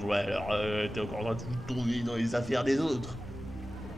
Ouais, alors euh, t'es encore en train de tourner dans les affaires des autres.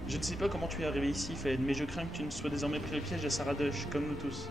Je ne sais pas comment tu es arrivé ici, Fed, mais je crains que tu ne sois désormais pris le piège à Saradosh, comme nous tous.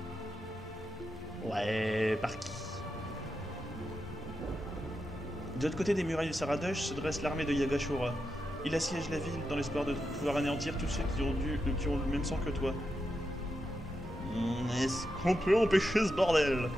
Ouais, par qui? De l'autre côté des murailles de Saradosh se dresse l'armée de Yagashura. Il assiège la ville dans l'espoir de pouvoir anéantir tous ceux qui ont, dû, qui ont le même sang que toi. Hum, Est-ce qu'on peut empêcher ce bordel?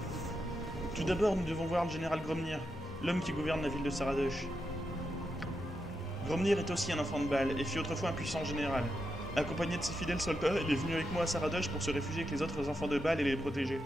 Tout d'abord, nous devons voir le général Gromnir, l'homme qui gouverne la ville de Saradosh. Gromnir est aussi un enfant de balle et fut autrefois un puissant général. Accompagné de ses fidèles soldats, il est venu avec moi à Saradosh pour se réfugier avec les autres enfants de balle et les protéger.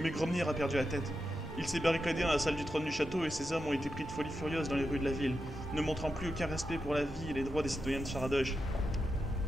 Mais Gromnir a perdu la tête. Il s'est barricadé dans la salle du trône du château et ses hommes ont été pris de folie furieuse dans les rues de la ville, ne montrant plus aucun respect pour la vie et les droits des citoyens de Saradosh.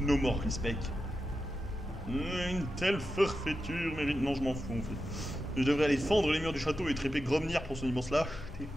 No more respect. Une telle forfaiture mérite... Non, je m'en fous. Je devrais aller fendre les murs du château et tréper Gromnir pour son immense lâcheté.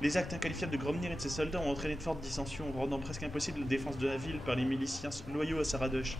Les actes inqualifiables de Gromnir et de ses soldats ont entraîné de fortes dissensions, rendant presque impossible la défense de la ville par les miliciens loyaux à Saradosh.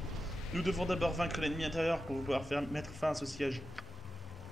Nous devons d'abord vaincre l'ennemi intérieur pour pouvoir faire mettre fin à ce siège.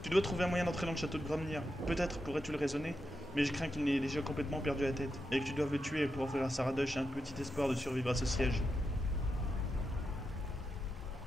Tu dois trouver un moyen d'entrer dans le château de Gromnir. Peut-être pourrais-tu le raisonner, mais je crains qu'il n'ait déjà complètement perdu la tête, et que tu doives le tuer pour offrir à Saradosh un petit espoir de survivre à ce siège.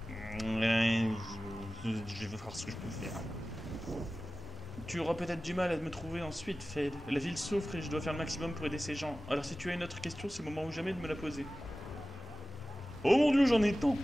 Je vais voir ce que je peux faire. Tu auras peut-être du mal à me trouver ensuite, Fade. La ville souffre et je dois faire le maximum pour aider ces gens. Alors si tu as une autre question, c'est le moment ou jamais de me la poser. Oh mon dieu, j'en ai tant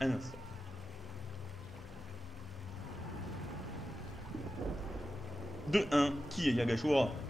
Un instant. De 1, qui est Yagashura?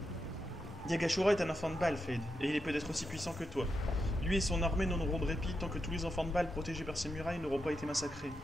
Yagashura est un enfant de balle, Fade, et il est peut-être aussi puissant que toi. Lui et son armée n'auront de répit tant que tous les enfants de balle protégés par ces murailles n'auront pas été massacrés.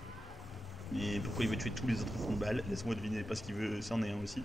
Et pourquoi il veut tuer tous les autres balle? Laisse-moi deviner, parce qu'il veut, c'en est un aussi.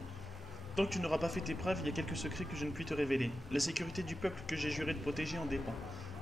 Tant que tu n'auras pas fait tes preuves, il y a quelques secrets que je ne puis te révéler. La sécurité du peuple que j'ai juré de protéger en dépend.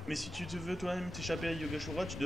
Mais si tu veux toi-même t'échapper à Yogashura, tu,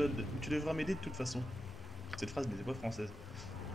tu devras m'aider de toute façon. Cette phrase n'était pas française.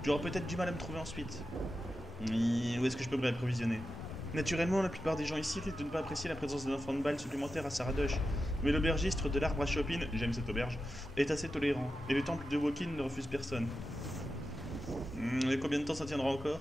Tu auras peut-être du mal à me trouver ensuite. Mais où est-ce que je peux me réapprovisionner? Naturellement, la plupart des gens ici risquent de ne pas apprécier la présence d'un enfant de balle supplémentaire à Saradosh. Mais l'aubergistre de l'arbre à Chopin, j'aime cette auberge, est assez tolérant. Et le temple de Wokin ne refuse personne. Hmm, et combien de temps ça tiendra encore?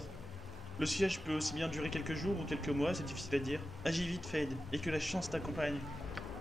Le siège peut aussi bien durer quelques jours ou quelques mois, c'est difficile à dire. Agis vite, Fade, et que la chance t'accompagne.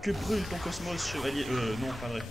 Que brûle ton cosmos, chevalier. Euh, non, pas vrai.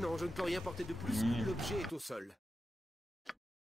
Non, je ne peux rien porter de plus. Mm. L'objet est au sol.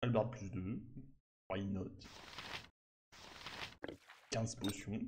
Albard plus 2. Why not? 15 potions.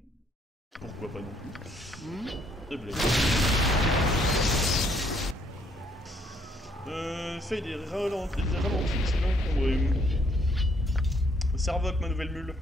Pourquoi pas non plus? Plaît. Euh, fais des ralentis, des ralentis, sinon. Servoc, ma nouvelle mule.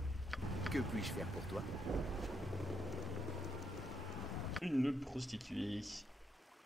Que puis-je faire pour toi? Une prostituée.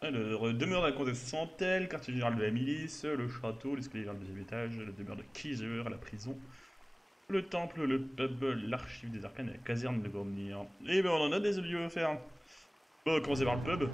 Alors, euh, demeure de la comtesse Santel, quartier général de la milice, le château, l'escalier vers le deuxième étage, la demeure de Kaiser, la prison, le temple, le pub, l'archive des arcanes et la caserne de Gromnir. Et ben on en a des lieux offerts. Bon, on va commencer par le pub.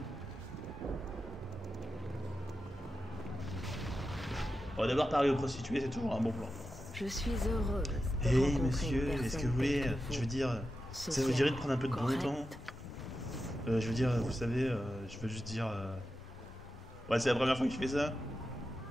On va d'abord parler aux prostituées, c'est toujours un bon plan. Je suis heureuse. Hé rencontrer monsieur, est-ce que vous voulez, je veux dire, ça vous dirait de prendre un peu de bon temps Euh, Je veux dire, vous savez, euh, je veux juste dire... euh, Ouais, c'est la première fois que tu fais ça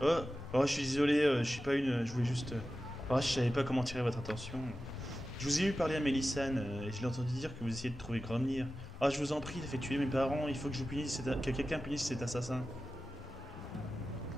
Oh, oh je suis désolé, je suis pas une... Je voulais juste... Oh, je savais pas comment tirer votre attention. Je vous ai eu parler à Mélissane, et je l'ai entendu dire que vous essayez de trouver Gromnir. Oh, je vous en prie, il a fait tuer mes parents, il faut que je punisse que quelqu'un punisse cet assassin.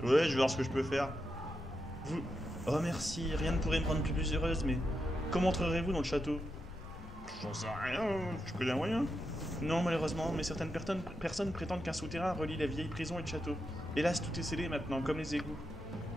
Ouais, je vais voir ce que je peux faire. Vous... Oh merci, rien ne pourrait me rendre plus heureuse, mais... Comment entrerez-vous dans le château? J'en sais rien, je connais un moyen. Non, malheureusement, mais certaines personnes, personnes prétendent qu'un souterrain relie la vieille prison et le château. Hélas, tout est scellé maintenant, comme les égouts.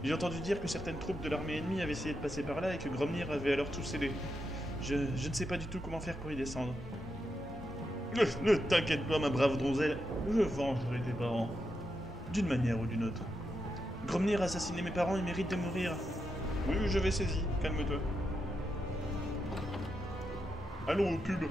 J'ai entendu dire que certaines troupes de l'armée ennemie avaient essayé de passer par là et que Gromnir avait alors tout scellé. Je, je ne sais pas du tout comment faire pour y descendre. Ne, ne t'inquiète pas, ma brave donzelle, je vengerai tes parents. D'une manière ou d'une autre. Gromnir a assassiné mes parents et mérite de mourir. Oui, je vais saisi, calme-toi. Allons au pub.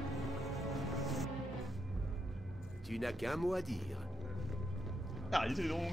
Tu n'as qu'un mot à dire. Arrêtez donc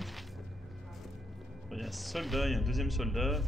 Il y a un soldat, il y a un deuxième soldat.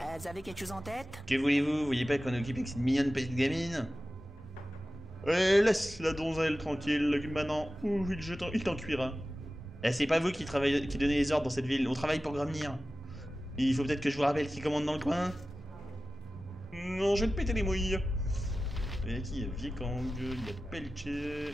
Euh, vous avez quelque chose en tête? Que voulez-vous? Vous voyez pas qu'on est occupé avec cette mignonne petite gamine? Ouais, laisse la donzelle tranquille, maintenant, ouh, il, t'en- il t'en cuira. Eh, c'est pas vous qui, travaillez, qui donnez les ordres dans cette ville, on travaille pour Gromnir. Il faut peut-être que je vous rappelle qui commande dans le coin Non, je vais te péter les mouilles. Il y a qui Il y a Vikang, il y a Peltier,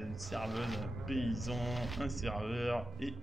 une serveuse, un paysan, un serveur et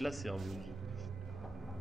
la serveuse.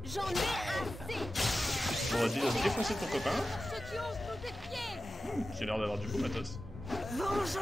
J'en ai assez On va déjà défoncer ton copain, a l'air d'avoir du beau matos. Vengeance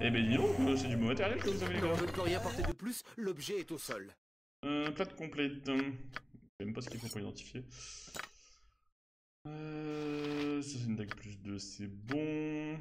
Eh ben dis donc, euh, c'est du beau matériel que vous avez les gars. Ne peux rien porter de plus, l'objet est au sol. Euh, plate complète. Je sais même pas ce qu'il faut pour identifier. Euh, ça c'est une dague plus 2, c'est bon.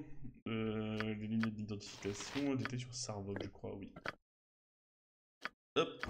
Euh, les lignes d'identification, elles étaient sur Sarvok, je crois, oui. Hop.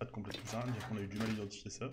De complète tout ça, dire qu'on a eu du mal à identifier ça.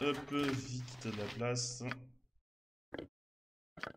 Hop, vite de la place.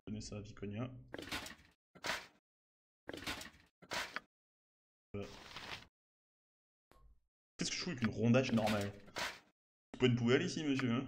Donner ça à Viconia. Voilà. Qu'est-ce que je fous avec une rondage normale? Pas une poubelle ici, monsieur, hein?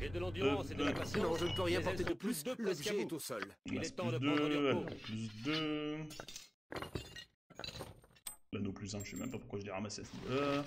J'ai de l'endurance et de la Euh, patience. Non, je ne peux rien porter de plus, à l'objet est au sol. Il est temps plus de prendre du 2, repos. plus 2. L'anneau plus 1, je sais même pas pourquoi je l'ai ramassé à ce niveau-là.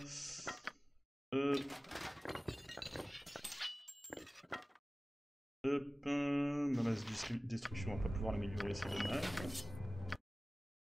Destruction, on va pas pouvoir l'améliorer, c'est dommage.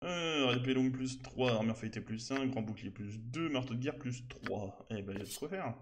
Euh, épée longue plus 3, armure feuilletée plus 1, grand bouclier plus 2, marteau de guerre plus 3. Eh ben, il y a de quoi faire.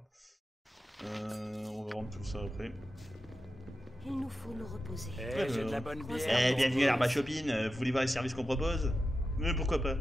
Euh, on va vendre tout ça après. Il nous faut nous reposer. Eh, j'ai de la bonne bière. Eh, bienvenue à l'Arba Shopping, euh, vous voulez voir les services qu'on propose? Mais pourquoi pas?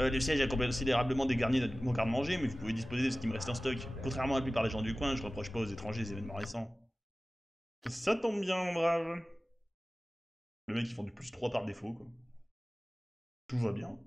Euh, Le siège a considérablement dégarni mon garde-manger, mais vous pouvez disposer de ce qui me reste en stock. Contrairement à la plupart des gens du coin, je reproche pas aux étrangers les événements récents. Ça tombe bien, mon brave. Le mec, ils font du plus 3 par défaut, quoi. Tout va bien.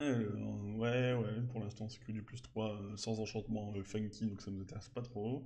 Alors, ouais, ouais, pour l'instant c'est que du plus 3 euh, sans enchantement euh, funky, donc ça nous intéresse pas trop.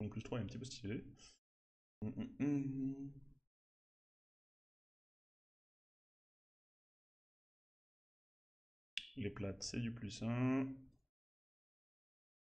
Donc plus 3 est un petit peu stylé. Hum, hum, hum. Les plates, c'est du plus 1.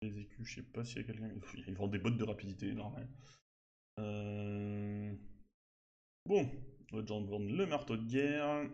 Les écus, je sais pas s'il y a quelqu'un. Ils vendent des bottes de rapidité, normal. Euh... Bon, on va déjà vendre le marteau de guerre.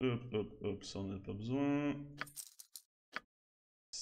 Hop, hop, hop, ça on n'a pas besoin.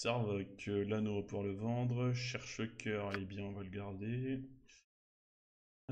Servoc, euh, l'anneau pouvoir le vendre. Cherche-cœur, eh bien on va le garder.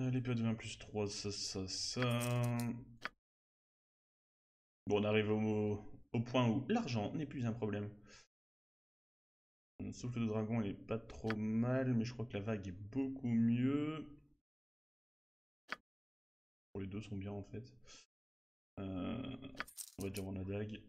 Euh, L'épée de 20 plus 3, ça, ça, ça. Bon, on arrive au, point où l'argent n'est plus un problème. Le souffle de dragon il est pas trop mal, mais je crois que la vague est beaucoup mieux. Les deux sont bien en fait. Euh, on va dire on a dague.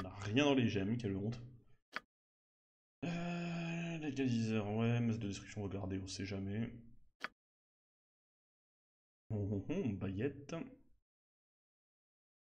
On a rien dans les gemmes, quelle honte. Euh, Légaliseur, ouais, masse de destruction, regardez, on sait jamais. Oh.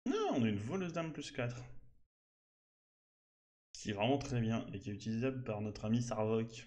Non, on a une voleuse d'âme plus 4. Qui est vraiment très bien et qui est utilisable par notre ami Sarvok.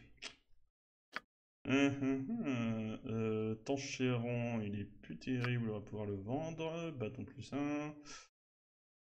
Hum, hum, hum. Euh, Tanchéron, il est plus terrible, on va pouvoir le vendre. Bâton plus 1.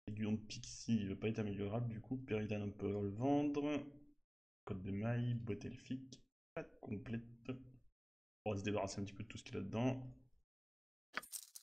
Aiguillon de Pixie, il va pas être améliorable du coup. Péridane, on peut le vendre. Code de maille, boîte elfique, pas complète. On va se débarrasser un petit peu de tout ce qu'il y a dedans.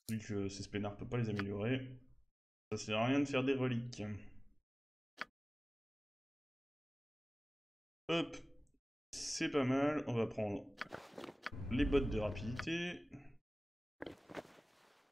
Vu que ces spénards ne peut pas les améliorer. Ça sert à rien de faire des reliques. Hop, c'est pas mal. On va prendre les bottes de rapidité.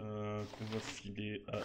Euh, qu'on va filer à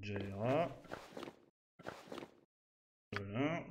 Jaira. Voilà.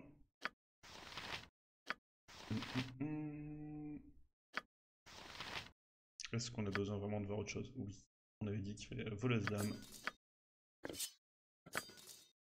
Est-ce qu'on a besoin vraiment de voir autre chose? Oui. On avait dit qu'il fallait la voleuse d'âme.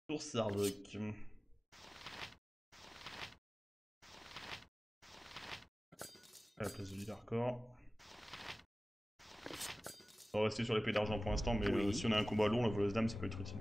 Pour Sardoc. À la place de l'île hardcore. On va rester sur l'épée d'argent pour l'instant, mais Oui. euh, si on a un combat long, la voleuse d'âme, ça peut être utile.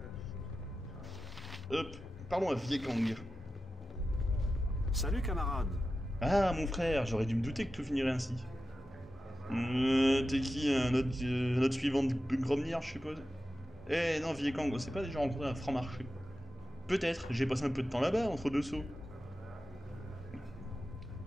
Hop, parlons à Viekang. Salut camarade. Ah, mon frère, j'aurais dû me douter que tout finirait ainsi. Euh, T'es qui un autre, euh, un autre suivant de Gromnir, je suppose? Eh non, Viekang, on s'est pas déjà rencontré à un franc-marché Peut-être, j'ai passé un peu de temps là-bas, entre deux sauts.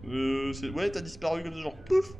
Euh, ouais, t'as disparu comme ça, genre pouf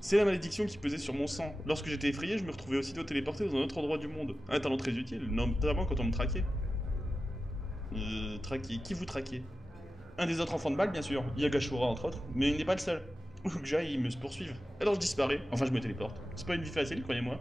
C'est la malédiction qui pesait sur mon sang. Lorsque j'étais effrayé, je me retrouvais aussitôt téléporté dans un autre endroit du monde. Un talent très utile, notamment quand on me traquait. Euh. Qui vous traquez Un des autres enfants de balle, bien sûr. Yagashura, entre autres. Mais il n'est pas le seul. Faut que j'aille me poursuivre. Alors je disparais. Enfin, je me téléporte. C'est pas une vie facile, croyez-moi.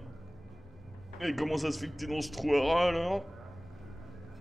Et comment ça se fait que t'es dans ce trou alors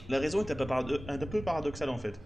La raison est un peu paradoxale en fait.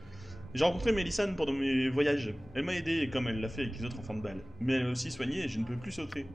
J'ai rencontré Mélissane pendant mes voyages. Elle m'a aidé comme elle l'a fait avec les autres enfants de balle. Mais elle m'a aussi soigné et je ne peux plus sauter.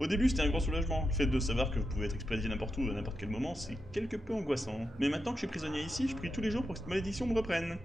Au début, c'était un grand soulagement. Le fait de savoir que vous pouvez être expédié n'importe où à n'importe quel moment, c'est quelque peu angoissant. Mais maintenant que je suis prisonnier ici, je prie tous les jours pour que cette malédiction me reprenne.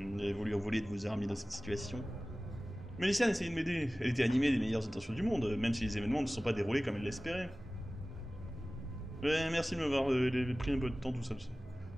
Vous avez voulu envoler de vos armes dans cette situation? Mélissane a essayé de m'aider. Elle était animée des meilleures intentions du monde, même si les événements ne se sont pas déroulés comme elle l'espérait. Merci de m'avoir euh, pris un peu de temps, tout ça.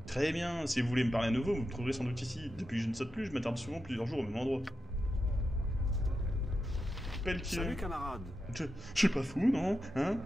Très bien, si vous voulez me parler à nouveau, vous me trouverez sans doute ici. Depuis que je ne saute plus, je m'attarde souvent plusieurs jours au même endroit. Salut camarade. Je, je suis pas fou, non Hein?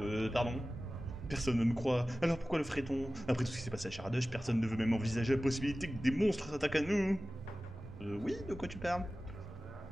Euh, pardon Personne ne me croit, alors pourquoi le ferait-on? Après tout ce qui s'est passé à Charadoche, personne ne veut même envisager la possibilité que des monstres s'attaquent à nous Euh, oui, de quoi tu parles?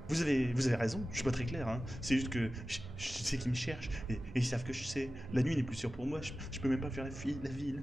Vous avez, vous avez raison, je suis pas très clair, hein. C'est juste que je, je sais qu'ils me cherchent, et, et ils savent que je sais. La nuit n'est plus sûre pour moi, je, je peux même pas faire la, la ville.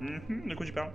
Mhm, de quoi tu parles?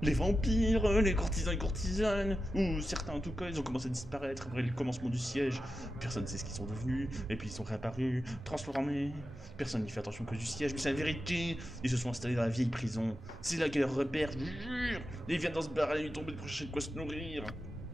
Les vampires, les courtisans et courtisanes, ou certains en tout cas, ils ont commencé à disparaître après le commencement du siège. Personne ne sait ce qu'ils sont devenus, et puis ils sont réapparus, transformés. Personne n'y fait attention que du siège, mais c'est la vérité. Ils se sont installés dans la vieille prison. C'est là qu'elle repère, je vous jure. Ils viennent dans ce bar la nuit tomber pour chercher de quoi se nourrir.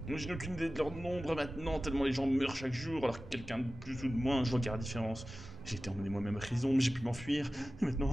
N'ai aucune idée de leur nombre maintenant, tellement les gens meurent chaque jour, alors que quelqu'un de plus ou de moins, je vois la différence. J'ai été emmené moi-même à prison, mais j'ai pu m'enfuir. Et maintenant,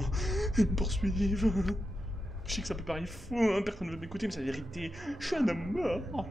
ils me poursuivent. Je sais que ça peut paraître fou, hein, personne ne veut m'écouter, mais c'est la vérité. Je suis un homme mort.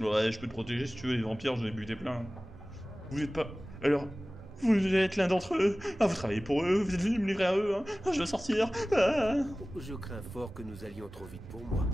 Ouais, je peux te protéger si tu veux, les vampires, j'en ai buté plein. Vous n'êtes pas. Alors, vous êtes l'un d'entre eux. Ah, vous travaillez pour eux, vous êtes venu me livrer à eux, hein. Ah, je dois sortir. Ah. Je crains fort que nous allions trop vite pour moi.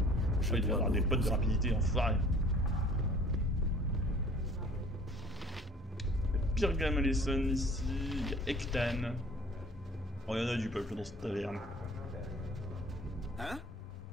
Je vais avoir des potes de rapidité, enfoiré. Pirgam Allison ici, il y a Ektan. Oh, il y en a du peuple dans cette taverne. Hein?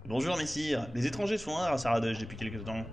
Bonjour messire, les étrangers sont rares à Saradoche depuis quelques temps.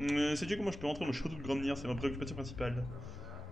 Euh, Sais-tu comment je peux entrer dans le château de Gromnir C'est ma préoccupation principale.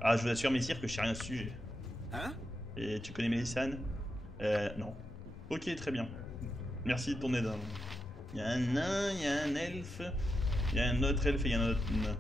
Ah, je vous assure messire que je sais rien à ce sujet. Hein? Et tu connais Mélissane? Euh, non. Ok, très bien. Merci de ton aide. hein. Il y a un nain, il y a un elfe, il y a un autre elfe et il y a un autre nain.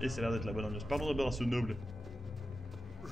Et c'est l'air d'être la bonne ambiance. Pardon d'abord à ce noble.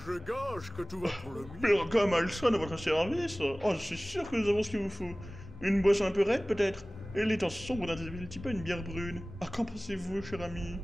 Je gage que tout va pour le mieux. Mais comme Alson à votre service Oh, je suis sûr que nous avons ce qu'il vous faut. Une boisson un peu raide, peut-être Et les temps sombres d'un petit peu une bière brune. Ah, qu'en pensez-vous, cher ami?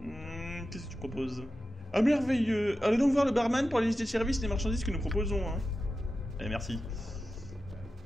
Hmm, Qu'est-ce que tu proposes? Ah, merveilleux Allez donc voir le barman pour la liste des services et des marchandises que nous proposons, hein. Eh, merci.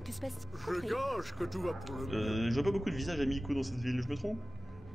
Je gage que tout va pour le mieux. Euh, je vois pas beaucoup de visages amicaux dans cette ville, je me trompe?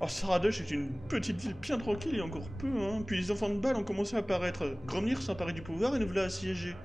Oh, est une petite ville bien tranquille et encore peu, hein. Puis les enfants de balle ont commencé à apparaître. Gromnir s'emparer du pouvoir et nous voilà assiégés.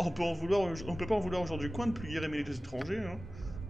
On peut en vouloir, on peut pas en vouloir du coin de plus aimer les étrangers, hein.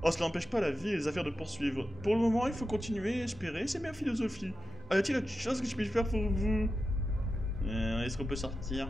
Oh, cela n'empêche pas la vie et les affaires de poursuivre. Pour le moment, il faut continuer et espérer, c'est ma philosophie. Y a-t-il autre chose que je puisse faire pour vous Euh, Est-ce qu'on peut sortir?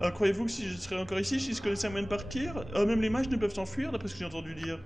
Ah, Croyez-vous que si je serais encore ici, si je connaissais un moyen de partir? Ah, même les mages ne peuvent s'enfuir, d'après ce que j'ai entendu dire.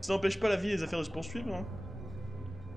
Ça n'empêche pas la vie et les affaires de se poursuivre, hein.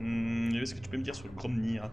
Hmm, est-ce que tu peux me dire sur le Gromnir?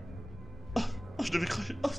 Ah, ah, je devais cracher... Ah,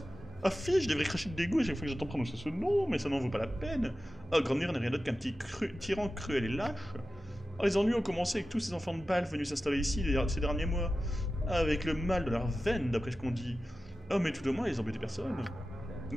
ah, je devrais cracher de dégoût à chaque fois que j'entends prononcer ce nom, mais ça n'en vaut pas la peine. Ah, Gromnir n'est rien d'autre qu'un petit tyran cruel et lâche. Ah, les ennuis ont commencé avec tous ces enfants de balle venus s'installer ici ces derniers mois. Avec le mal de leur veine, d'après ce qu'on dit. Ah, mais tout au moins, ils embêtaient personne.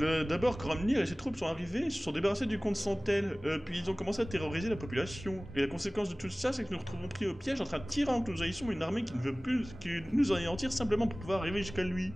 Euh, D'abord, Gromnir et ses troupes sont arrivés, se sont débarrassés du comte Santel, euh, puis ils ont commencé à terroriser la population. Et la conséquence de tout ça, c'est que nous nous retrouvons pris au piège entre un tyran que nous haïssons une armée qui ne veut plus qui nous anéantir simplement pour pouvoir arriver jusqu'à lui.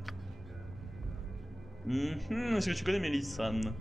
Mhm, Est-ce que tu connais Mélissane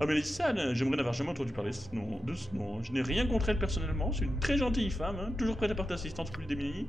Ah, Mélissane J'aimerais n'avoir jamais entendu parler de ce nom. Je n'ai rien contre elle personnellement, c'est une très gentille femme, hein, toujours prête à porter assistance plus démunis.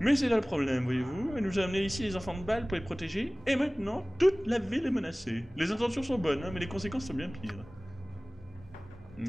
Mais c'est là le problème, voyez-vous. Elle nous a amené ici les enfants de balle pour les protéger, et maintenant, toute la ville est menacée. Les intentions sont bonnes, hein, mais les conséquences sont bien pires.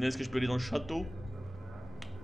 Est-ce que je peux aller dans le château?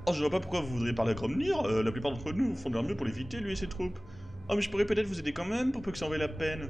Oh, je vois pas pourquoi vous voudriez parler à Gromnir. euh, la plupart d'entre nous font de leur mieux pour l'éviter, lui et ses troupes. Oh, mais je pourrais peut-être vous aider quand même, pour peu que ça en vaille la peine.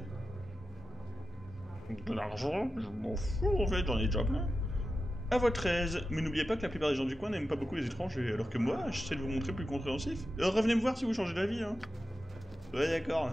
De l'argent? Je m'en fous, en fait, j'en ai déjà plein. À votre aise, mais n'oubliez pas que la plupart des gens du coin n'aiment pas beaucoup les étrangers, alors que moi, j'essaie de vous montrer plus compréhensif. Euh, revenez me voir si vous changez d'avis, hein. Ouais, d'accord.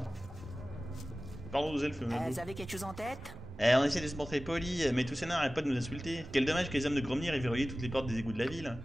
Pardon aux elfes. Euh, Mabou. vous avez quelque chose en tête? Eh, on essaie de se montrer poli, mais tous ces nains arrêtent pas de nous insulter. Quel dommage que les hommes de Gromnir aient verrouillé toutes les portes des égouts de la ville.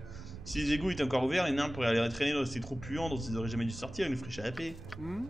Si les égouts étaient encore ouverts, les nains pourraient aller traîner dans ces trous puants dont ils auraient jamais dû sortir feraient échapper. Hmm?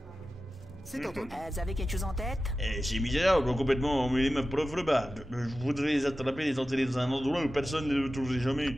C'est entendu. Elles avaient quelque chose en tête? Eh, c'est misérable, complètement emmêlé ma pauvre barbe. Je voudrais les attraper et les enterrer dans un endroit où personne ne les retrouverait jamais.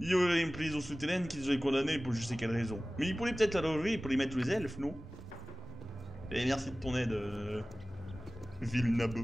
Il y aurait une prison souterraine qui serait condamnée pour je sais quelle raison. Mais il pourrait peut-être la relever pour y mettre les elfes, non? Et merci de ton aide, euh... Vilnabo.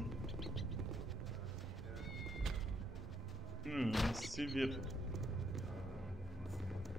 Hmm, c'est bien.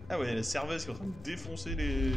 Ah ouais, la serveuse qui est en train de défoncer les...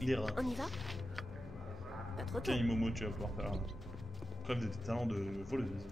Les rats. On y va Pas trop tôt. Tiens, Momo, tu vas pouvoir faire preuve de tes talents de voleuse.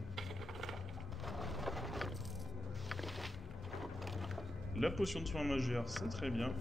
La potion de soin majeur, c'est très bien.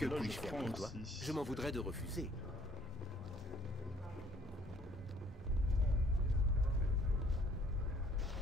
Que puis-je je faire prends pour toi aussi. Je m'en voudrais de refuser.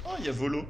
Oh, il y a Volo.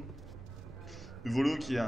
Volo qui est un,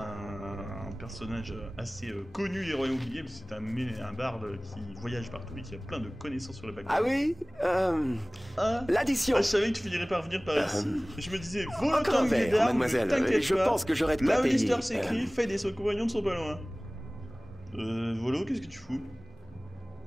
un personnage assez euh, connu des royaumes oubliés, parce que c'est un, un barde qui voyage partout et qui a plein de connaissances sur le background. Ah oui euh, Ah, L'addition ah, je savais que tu finirais par venir par ici. Je me disais, Volo Encore un Tanguy verre, d'armes, mademoiselle. Je pas. pense que j'aurais de quoi Là où s'écrit, Euh, fait des seaux compagnons ne sont pas loin. Euh, Volo, qu'est-ce que tu fous?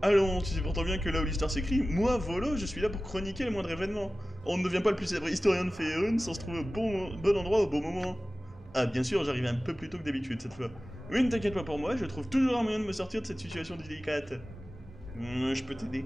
Allons, tu sais pourtant bien que là où l'histoire s'écrit, moi, Volo, je suis là pour chroniquer le moindre événement. On ne devient pas le plus célèbre historien de Faerun sans se trouver au bon, bon endroit au bon moment. Ah, bien sûr, j'arrive un peu plus tôt que d'habitude cette fois. Oui, ne t'inquiète pas pour moi, je trouve toujours un moyen de me sortir de cette situation délicate. Hum, je peux t'aider.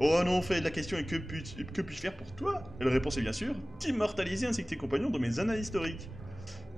Oh non, fait, la question est que, que puis-je faire pour toi? Et la réponse est bien sûr, t'immortaliser ainsi que tes compagnons dans mes annales historiques.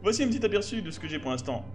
Voici un petit aperçu de ce que j'ai pour l'instant.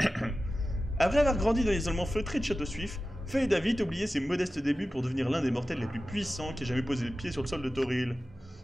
Après avoir grandi dans l'isolement feutré de Château Suif, Fade a vite oublié ses modestes débuts pour devenir l'un des mortels les plus puissants qui ait jamais posé le pied sur le sol de Toril.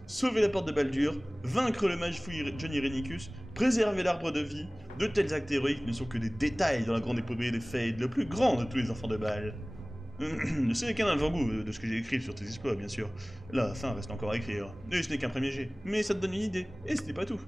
Sauver la porte de Baldur, vaincre le mage fou Johnny Renicus, préserver l'arbre de vie, de tels actes héroïques ne sont que des détails dans la grande épopée des Fade, le plus grand de tous les enfants de Baal. ce n'est qu'un avant-goût de ce que j'ai écrit sur tes exploits, bien sûr. La fin reste encore à écrire. Et ce n'est qu'un premier jet. Mais ça te donne une idée. Et ce n'est pas tout.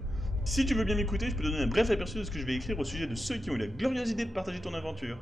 Si tu veux bien m'écouter, je peux donner un bref aperçu de ce que je vais écrire au sujet de ceux qui ont eu la glorieuse idée de partager ton aventure.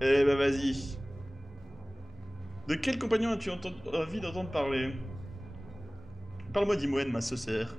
Eh bah vas-y. De quel compagnon as-tu envie d'entendre parler? Parle-moi d'Imoen, ma sœur.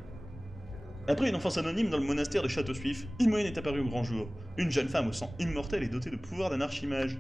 Après une enfance anonyme dans le monastère de Château-Suif, Imoen est apparue au grand jour. Une jeune femme au sang immortel et dotée de pouvoir d'un archimage.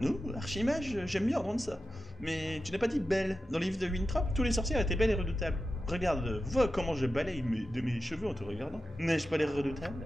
Nous, archimage, j'aime bien entendre ça. Mais tu n'as pas dit belle. Dans les livres de Winthrop, tous les sorciers étaient belles et redoutables. Regarde, vois comment je balaye mes- de mes cheveux en te regardant. N'ai-je pas l'air redoutable?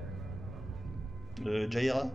Euh, Jaira?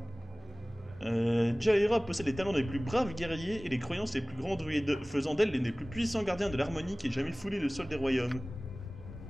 Euh, Jaira possède les talents des plus braves guerriers et les croyances des plus grands druides, faisant d'elle l'un des plus puissants gardiens de l'harmonie qui ait jamais foulé le sol des royaumes.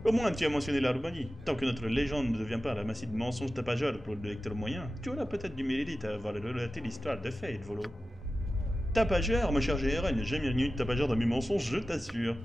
Au moins, tu as mentionné l'harmonie. Tant que notre légende ne devient pas un ramassis de mensonges tapageurs pour le lecteur moyen, tu auras peut-être du mérite à avoir relaté l'histoire de Fate, Volo. Tapageur, ma chère GR, il n'y a jamais rien eu de tapageur dans mes mensonges, je t'assure.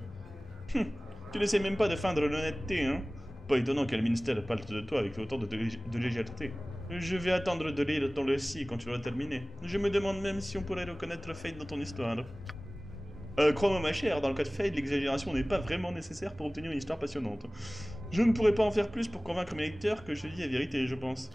Hum, tu n'essaies même pas de feindre l'honnêteté, hein Pas étonnant qu'Elminster parle de toi avec autant de, de légèreté. Je vais attendre de lire ton récit quand tu l'auras terminé. Je me demande même si on pourrait reconnaître Fate dans ton histoire. Euh, crois-moi ma chère, dans le cas de Fate, l'exagération n'est pas vraiment nécessaire pour obtenir une histoire passionnante. Je ne pourrais pas en faire plus pour convaincre mes lecteurs que je dis la vérité, je pense.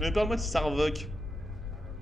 Mais parle-moi de Sarvok.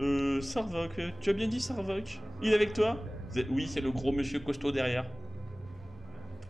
Euh, Sarvok, euh, tu as bien dit Sarvok? Il est avec toi? Oui, c'est le gros monsieur costaud derrière.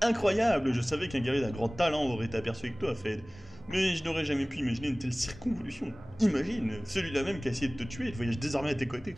Incroyable, je savais qu'un guerrier d'un grand talent aurait été aperçu avec toi, Fed. Mais je n'aurais jamais pu imaginer une telle circonvolution. Imagine, celui-là même qui a essayé de te tuer voyage désormais à tes côtés.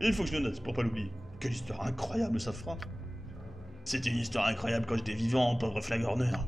Il faut que je le note pour pas l'oublier. Quelle histoire incroyable ça fera. C'était une histoire incroyable quand j'étais vivant, pauvre flagorneur.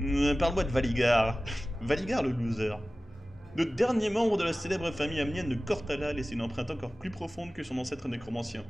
Euh, Parle-moi de Valigar. Valigar le loser. Le dernier membre de la célèbre famille amnienne de Cortala laissé une empreinte encore plus profonde que son ancêtre nécromancien.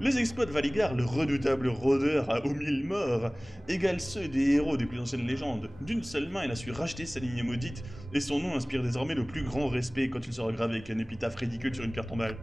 Les exploits de Valigar, le redoutable rôdeur à aux mille morts, égalent ceux des héros des plus anciennes légendes. D'une seule main, il a su racheter sa lignée maudite, et son nom inspire désormais le plus grand respect quand il sera gravé avec un épitaphe ridicule sur une pierre tombale.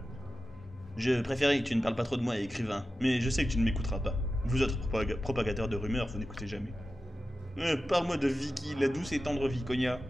Je préférais que tu ne parles pas trop de moi, écrivain, mais je sais que tu ne m'écouteras pas. Vous autres propag- propagateurs de rumeurs, vous n'écoutez jamais. Euh, Parle-moi de Vicky, la douce et tendre Viconia.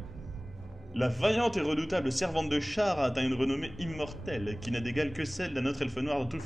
La vaillante et redoutable servante de char a atteint une renommée immortelle qui n'a d'égal que celle d'un autre elfe noir dans.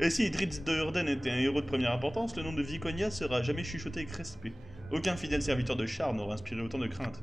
Et si Dritz de Urden était un héros de première importance, le nom de Viconia sera jamais chuchoté avec respect. Aucun fidèle serviteur de char n'aura inspiré autant de crainte.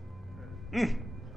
Hum,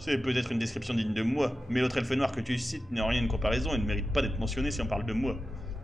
c'est peut-être une description digne de moi, mais l'autre elfe noir que tu cites n'est en rien une comparaison et ne mérite pas d'être mentionné si on parle de moi.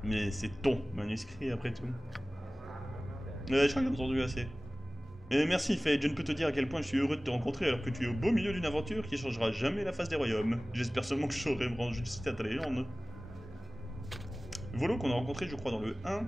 Mais c'est ton manuscrit après tout. Euh, je crois que j'ai entendu assez. Et merci Fade, je ne peux te dire à quel point je suis heureux de te rencontrer alors que tu es au beau milieu d'une aventure qui changera jamais la face des royaumes. J'espère seulement que je saurai me rendre justice à ta légende. Volo qu'on a rencontré je crois dans le 1,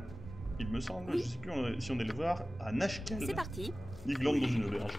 il me semble, je sais plus on si on est le voir, à Nashkel. C'est parti. Il glande dans une auberge.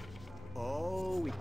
Oh oui.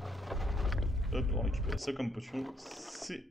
Hop, on récupère ça comme potion. C'est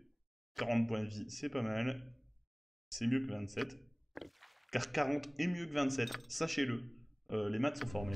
40 points de vie, c'est pas mal. C'est mieux que 27. Car 40 est mieux que 27, sachez-le. Euh, les maths sont formés.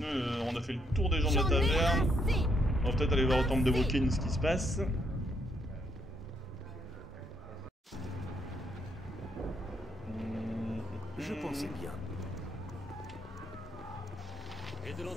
Euh, on a fait le tour des gens de la taverne. On va peut-être aller voir au temple de Wokin ce qui se passe. Je pensais bien.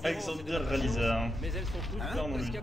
Alexander Ralizar. Mais elles sont toutes Hein.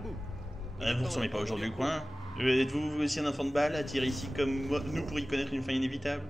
Euh, vous ne ressemblez pas aujourd'hui au coin Euh, Êtes-vous vous aussi un enfant de balle attiré ici comme moi- nous pour y connaître une fin inévitable?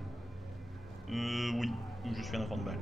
Euh, oui, je suis un enfant de balle.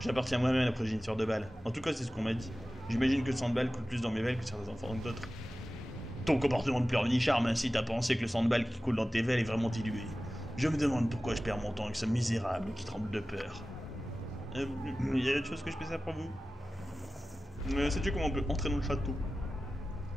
J'appartiens moi-même à la progéniture de balle. En tout cas, c'est ce qu'on m'a dit. J'imagine que le sang de balle coule plus dans mes veines que certains enfants d'autres. Ton comportement de pleurnicharme incite à penser que le sang de balle qui coule dans tes veines est vraiment dilué. Je me demande pourquoi je perds mon temps avec ce misérable qui tremble de peur. Euh, Il y a autre chose que je peux faire pour vous? Euh, Sais-tu comment on peut entrer dans le château?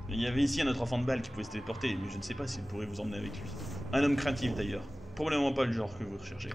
Il y avait ici un autre enfant de balle qui pouvait se téléporter, mais je ne sais pas s'il pourrait vous emmener avec lui. Un homme craintif d'ailleurs. Probablement pas le genre que vous recherchez.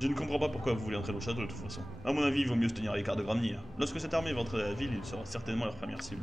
Je ne comprends pas pourquoi vous voulez entrer dans le château de toute façon. À mon avis, il vaut mieux se tenir à l'écart de Gramnir. Lorsque cette armée va entrer dans la ville, il sera certainement leur première cible.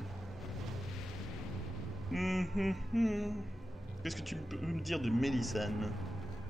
Hum, hum, hum. Qu'est-ce que tu peux me dire de Mélisane?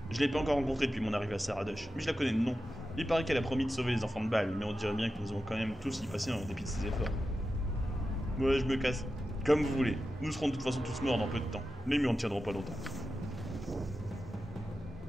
Je l'ai pas encore rencontrée depuis mon arrivée à Saradosh, mais je la connais de nom. Il paraît qu'elle a promis de sauver les enfants de balle, mais on dirait bien que nous allons quand même tous y passer en dépit de ses efforts. Ouais, je me casse. Comme vous voulez. Nous serons de toute façon tous morts dans peu de temps. Les murs ne tiendront pas longtemps.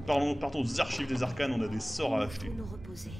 Parlons, partons aux archives des arcanes, on a des sorts à acheter. Faut nous reposer.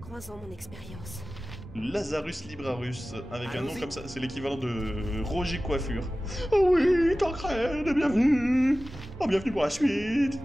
Croisons mon expérience. Lazarus Librarus, avec un nom comme ça, c'est l'équivalent de Roger Coiffure. Oh oui, Tancred, bienvenue Oh, bienvenue pour la suite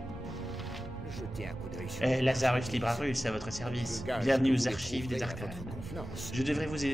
Jetez un coup Eh, Lazarus Librarus, à votre service. Bienvenue aux archives des confiance. Je devrais vous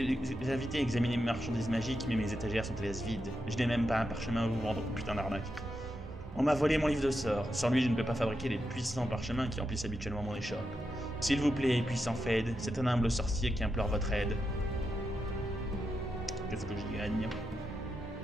inviter à examiner mes marchandises magiques, mais mes étagères sont hélas vides. Je n'ai même pas un parchemin à vous vendre, putain d'arnaque. On m'a volé mon livre de sorts. Sans lui, je ne peux pas fabriquer les puissants parchemins qui emplissent habituellement mon échoppe. S'il vous plaît, puissant Fed, c'est un humble sorcier qui implore votre aide. Qu'est-ce que je gagne?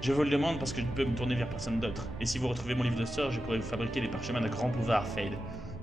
Je vous le demande parce que je ne peux me tourner vers personne d'autre. Et si vous retrouvez mon livre de sorts, je pourrai vous fabriquer les parchemins d'un grand pouvoir, Fade.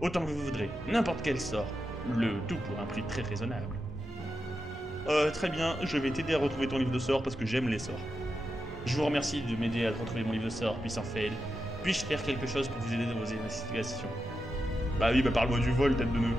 Autant que vous voudrez, n'importe quel sort. Le tout pour un prix très raisonnable. Euh, très bien, je vais t'aider à retrouver ton livre de sorts parce que j'aime les sorts. Je vous remercie de m'aider à retrouver mon livre de sorts, puissant Fade. Puis-je faire quelque chose pour vous aider dans vos investigations? Bah oui, bah parle-moi du vol, tête de nœud.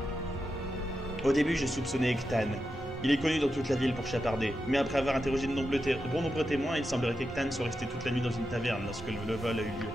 Au début, j'ai soupçonné Ektan. Il est connu dans toute la ville pour chaparder, mais après avoir interrogé de nombreux, té- bon nombre de témoins, il semblerait qu'Ektan soit resté toute la nuit dans une taverne lorsque le, le vol a eu lieu.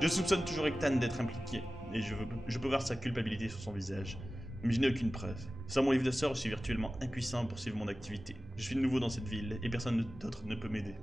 Je soupçonne toujours Ektan d'être impliqué, et je, peux voir sa culpabilité sur son visage. Mais je n'ai aucune preuve. Sans mon livre de sorts, je suis virtuellement impuissant pour suivre mon activité. Je suis nouveau dans cette ville, et personne d'autre ne peut m'aider.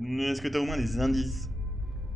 Est-ce que t'as au moins des indices?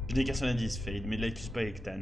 Je n'ai qu'un seul indice, Fade, mais ne l'accuse pas Ektan.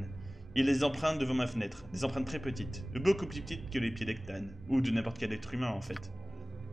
Il des empreintes devant ma fenêtre, des empreintes très petites, beaucoup plus petites que les pieds d'Ektan, ou de n'importe quel être humain en fait.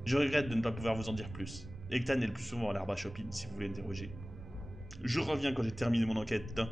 Je regrette de ne pas pouvoir vous en dire plus. Ektan est le plus souvent à l'arbre à Chopin si vous voulez interroger. Je reviens quand j'ai terminé mon enquête. hein.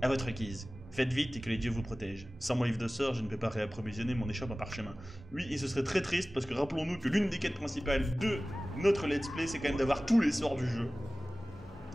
À votre guise. Faites vite et que les dieux vous protègent. Sans mon livre de sorts, je ne peux pas réapprovisionner mon échoppe en parchemin. Oui, et ce serait très triste parce que rappelons-nous que l'une des quêtes principales de notre let's play, c'est quand même d'avoir tous les sorts du jeu.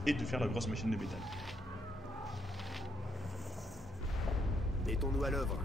Et de faire la grosse machine de métal. Mettons-nous à l'œuvre.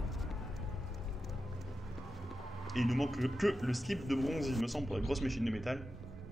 Et il nous manque que, que le slip de bronze, il me semble, pour la grosse machine de métal.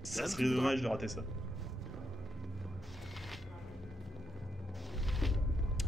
Ça serait dommage de rater ça.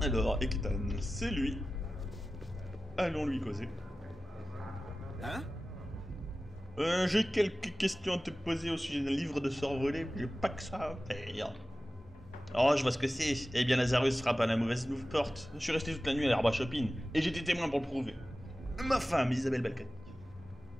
Alors, Ekitan, c'est lui. Allons lui causer. Hein? Euh, j'ai quelques questions à te poser au sujet d'un livre de sorts volé. J'ai pas que ça à faire. Oh, je vois ce que c'est. Eh bien, Lazarus frappe à la mauvaise nou- porte. Je suis resté toute la nuit à l'arbre à Chopin, et j'étais témoin pour le prouver. Ma femme, Isabelle Balkany.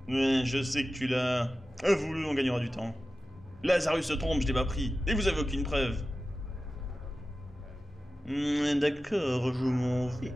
Ouais, je sais que tu l'as. Euh, voulu, on gagnera du temps. Lazarus se trompe, je l'ai pas pris, et vous avez aucune preuve. Mm, d'accord, je m'en vais.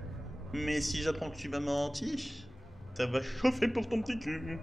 Mais si j'apprends que tu m'as menti, ça va chauffer pour ton petit cul.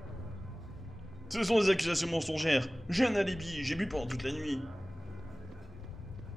Ce sont des accusations mensongères. J'ai un alibi, j'ai bu pendant toute la nuit.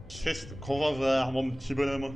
Qu'est-ce qu'on va voir, mon petit bonhomme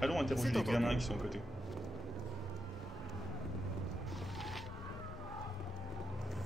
Allons interroger les gamins qui sont à côté.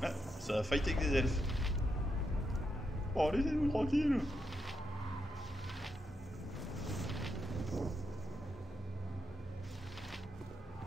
Ah, ça a fighté avec des elfes. Oh, laissez-nous tranquille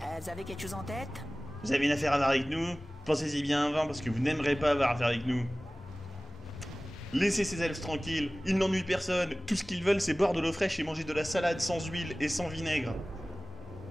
Elles avaient quelque chose en tête? Vous avez une affaire à voir avec nous? Pensez-y bien avant parce que vous n'aimerez pas avoir affaire avec nous. Laissez ces elfes tranquilles, ils n'ennuient personne. Tout ce qu'ils veulent, c'est boire de l'eau fraîche et manger de la salade sans huile et sans vinaigre.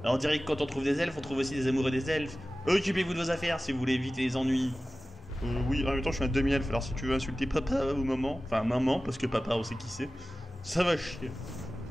Alors on dirait que quand on trouve des elfes, on trouve aussi des amoureux des elfes. Occupez-vous de vos affaires si vous voulez éviter les ennuis. Euh, oui, en même temps, je suis un demi-elfe, alors si tu veux insulter papa ou maman, enfin maman, parce que papa, on sait qui c'est, ça va chier.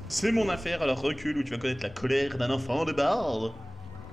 C'est mon affaire, alors recule où tu vas connaître la colère d'un enfant de barde.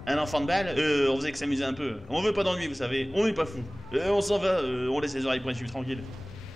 Un enfant de balle Euh, on faisait que s'amuser un peu. On veut pas d'ennui, vous savez, on n'est pas fou. Euh, on s'en va, euh, on laisse les oreilles pointues tranquille.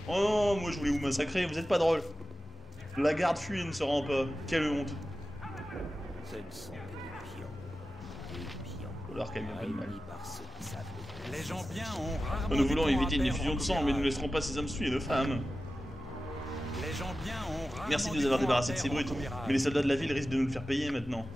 Oh non, moi je voulais vous massacrer, vous êtes pas drôle. La garde fuit et ne se rend pas. Quelle honte. Ce ne sont que des pions. Des pions. Alors qu'elle vient pas de mal. Réunis par ceux Nous du voulons temps à éviter une perdre effusion de sang, mais nous ne laisserons pas ces hommes tuer de femmes. Les gens bien ont Merci de nous avoir débarrassés de ces brutes, commérage. mais les soldats de la ville risquent de nous le faire payer maintenant.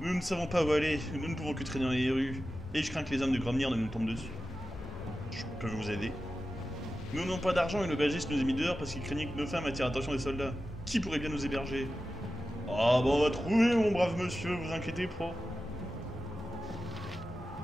Nous ne savons pas où aller, nous ne pouvons que traîner dans les rues, et je crains que les hommes de Gromnir ne nous tombent dessus. Je peux vous aider Nous n'avons pas d'argent et l'aubergiste nous a mis dehors parce qu'il craignait que nos femmes attirent l'attention des soldats. Qui pourrait bien nous héberger? Ah bah on va trouver mon brave monsieur, vous inquiétez pas.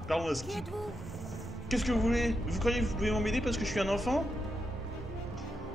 Pardon, à ce Qui êtes-vous? Qu'est-ce que vous voulez? Vous croyez que vous pouvez m'embêter parce que je suis un enfant?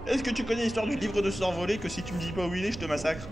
Est-ce que tu connais l'histoire du livre de volé que si tu me dis pas où il est, je te massacre?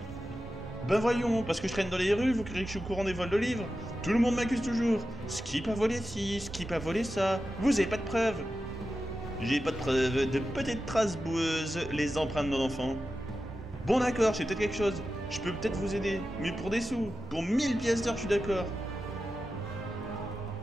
Ben voyons, parce que je traîne dans les rues, vous croyez que je suis au courant des vols de livres Tout le monde m'accuse toujours. Skip a volé ci, Skip a volé ça. Vous avez pas de preuves J'ai pas de preuves, de petites traces boueuses, les empreintes d'un enfant. Bon d'accord, j'ai peut-être quelque chose. Je peux peut-être vous aider, mais pour des sous. Pour 1000 pièces d'or, je suis d'accord.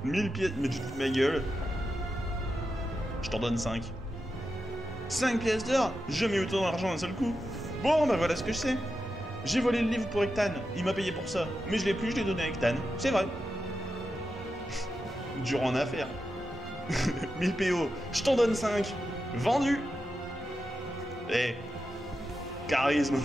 1000 pièces... Mais tu te fous ma gueule je t'en donne 5. 5 pièces d'or Je mets autant d'argent d'un seul coup. Bon, bah voilà ce que je sais. J'ai volé le livre pour Ektan. Il m'a payé pour ça. Mais je l'ai plus, je l'ai donné à Ektan. C'est vrai. Dur en affaire. 1000 PO. Je t'en donne 5. Vendu Eh. Charisme.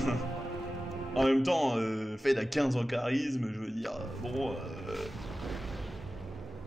en même temps, euh, Fed a 15 en charisme, je veux dire, euh, bon... euh,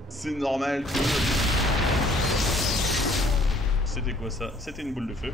c'est normal que... C'était quoi ça? C'était une boule de feu.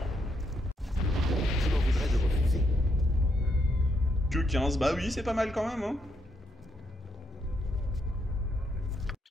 Tu m'en voudrais de refuser? Que 15, bah oui, c'est pas mal quand même, hein.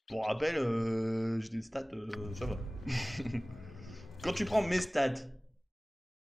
Pour rappel, euh, j'ai des stats, euh, ça va. Quand tu prends mes stats,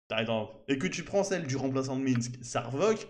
par exemple, et que tu prends celle du remplaçant de Minsk, Sarvok,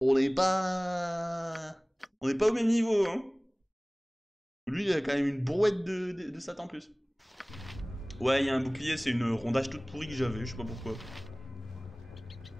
on n'est pas... On n'est pas au même niveau, hein. Lui, il a quand même une brouette de, de, de stats en plus. Ouais, il y a un bouclier, c'est une rondage toute pourrie que j'avais, je sais pas pourquoi.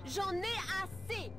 J'en ai assez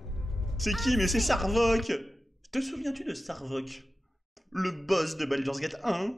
C'est qui Mais c'est Sarvok Te souviens-tu de Sarvok? Le boss de Baldur's Gate 1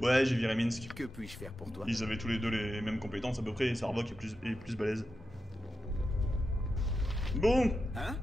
Ouais, j'ai viré Minsk. Que puis-je faire pour toi? Ils avaient tous les deux les mêmes compétences à peu près, et Sarvok est plus, est plus balèze. Bon, Hein?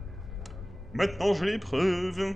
Maintenant j'ai les preuves.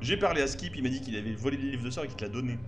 J'ai parlé à Skip, il m'a dit qu'il avait volé le livre de sort et qu'il te l'a donné.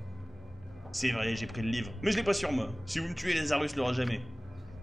C'est vrai, j'ai pris le livre, mais je l'ai pas sur moi. Si vous me tuez, les Arus l'aura jamais.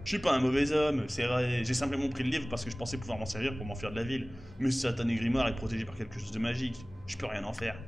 Je suis pas un mauvais homme, c'est vrai. J'ai simplement pris le livre parce que je pensais pouvoir m'en servir pour m'enfuir de la ville. Mais ce satané grimoire est protégé par quelque chose de magique. Je peux rien en faire.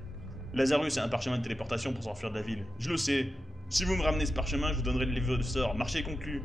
Lazarus a un parchemin de téléportation pour s'enfuir de la ville. Je le sais. Si vous me ramenez ce parchemin, je vous donnerai le livre de sort. Marché conclu.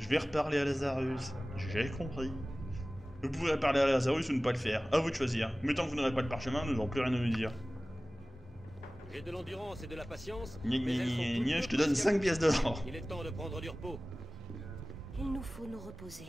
Je vais reparler à Lazarus. J'ai compris. Vous pouvez parler à Lazarus ou ne pas le faire. À vous de choisir. Mais tant que vous n'aurez pas le parchemin, nous n'aurons plus rien à nous dire. J'ai de l'endurance et de la patience. Je te donne 5 pièces d'or. Il est temps de prendre du repos. Il nous faut nous reposer.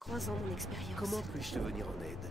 Croisons mon expérience. Comment puis-je te venir en aide?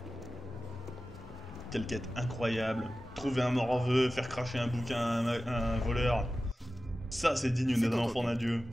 Quelle quête incroyable. Trouver un morveux, faire cracher un bouquin à un, voleur. Ça, c'est digne d'un enfant d'un dieu.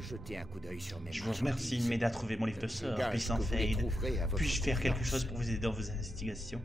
Jetez un coup d'œil sur mes Je vous remercie de m'aider à trouver mon livre de gage puissant vous Fade. Puis-je faire quelque chose pour vous aider dans vos investigations?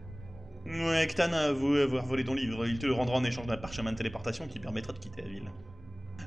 Ouais, Ktan a avoué avoir volé ton livre. Il te le rendra en échange d'un parchemin de téléportation qui permettra de quitter la ville.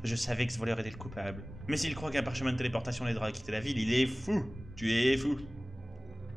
Je savais que ce voleur était le coupable. Mais s'il croit qu'un parchemin de téléportation l'aidera à quitter la ville, il est fou Tu es fou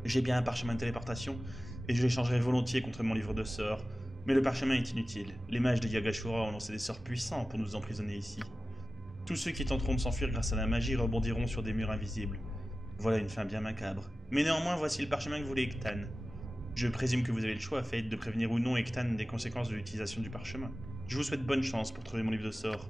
J'ai bien un parchemin de téléportation, et je l'échangerai volontiers contre mon livre de sorts. Mais le parchemin est inutile. Les mages de Yagashura ont lancé des sorts puissants pour nous emprisonner ici. Tous ceux qui tenteront de s'enfuir grâce à la magie rebondiront sur des murs invisibles. Voilà une fin bien macabre. Mais néanmoins, voici le parchemin que voulait Ektan. Je présume que vous avez le choix, Fate, de prévenir ou non Ektan des conséquences de l'utilisation du parchemin. Je vous souhaite bonne chance pour trouver mon livre de sort.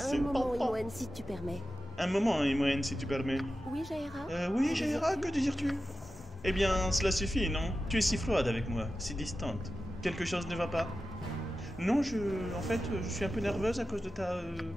Un moment, Imoen, si tu permets. Un moment, Imoen, si tu permets. Oui, Jaira Euh, oui, Jaira, que désires-tu? Eh bien, cela suffit, non? Tu es si froide avec moi, si distante. Quelque chose ne va pas Non, je... En fait, je suis un peu nerveuse à cause de ta... euh,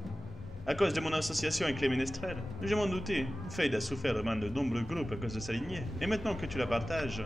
À cause de mon association avec les ménestrels. Je m'en doutais. Fade a souffert de main de nombreux groupes à cause de sa lignée. Et maintenant que tu la partages...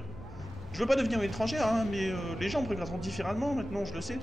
Je veux pas devenir étrangère, hein, mais euh, les gens me regarderont différemment maintenant, je le sais.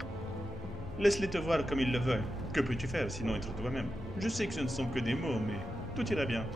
Laisse-les te voir comme ils le veulent. Que peux-tu faire sinon être toi-même? Je sais que ce ne sont que des mots, mais tout ira bien.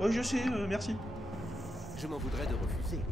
Oui, je sais, euh, merci. Je m'en voudrais de refuser.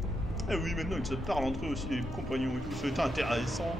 Ah oui, maintenant ils se parlent entre eux aussi, les compagnons et tout, c'est intéressant.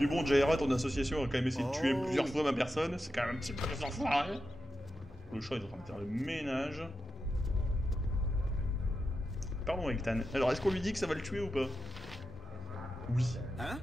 Mais bon, Jaira, ton association a quand même essayé de tuer Oh, plusieurs fois ma personne, c'est quand même un petit peu des enfoirés. Le chat est en train de faire le ménage. Pardon, Ektan. Alors, est-ce qu'on lui dit que ça va le tuer ou pas? Oui. Hein?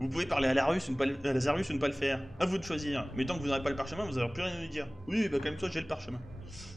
Vous pouvez parler à Larus ou ne pas le- à Lazarus ou ne pas le faire. À vous de choisir. Mais tant que vous n'aurez pas le parchemin, vous n'aurez plus rien à lui dire. Oui, bah comme toi, j'ai le parchemin.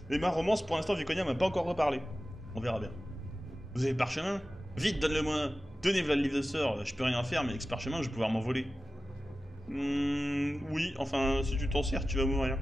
Et ma romance, pour l'instant, Viconia m'a pas encore reparlé. On verra bien. Vous avez le parchemin? Vite, donne-le-moi. Voilà le livre de sort. Je peux rien faire, mais avec ce parchemin, je vais pouvoir m'envoler. Hmm, oui, enfin, si tu t'en sers, tu vas mourir.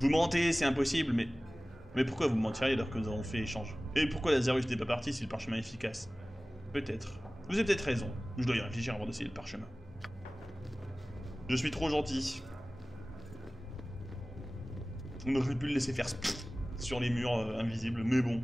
Vous mentez, c'est impossible, mais... Mais pourquoi vous mentiriez alors que nous avons fait échange? Et pourquoi Lazarus n'est pas parti si le parchemin est efficace? Peut-être. Vous avez peut-être raison. Je dois y réfléchir avant d'essayer le parchemin. Je suis trop gentil. On aurait pu le laisser faire sur les murs euh, invisibles, mais bon.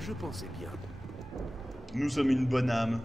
Je pensais bien. Nous sommes une bonne âme.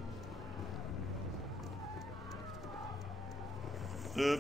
Hop.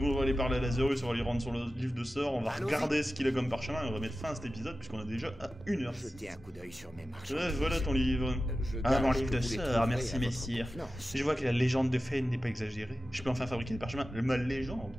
On va aller parler à Lazarus, on va lui rendre sur le livre de sort, on va regarder ce qu'il a comme parchemin et on va mettre fin à cet épisode puisqu'on a déjà à une heure. Jeter un coup d'œil sur mes. Ouais, voilà ton livre. Je Ah, mon livre de sort, merci messire. Je vois que la légende de Fane n'est pas exagérée. Je peux enfin fabriquer des parchemins. Ma légende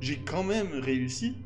J'ai quand même réussi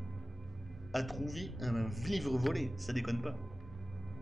à trouver un livre volé, ça déconne pas.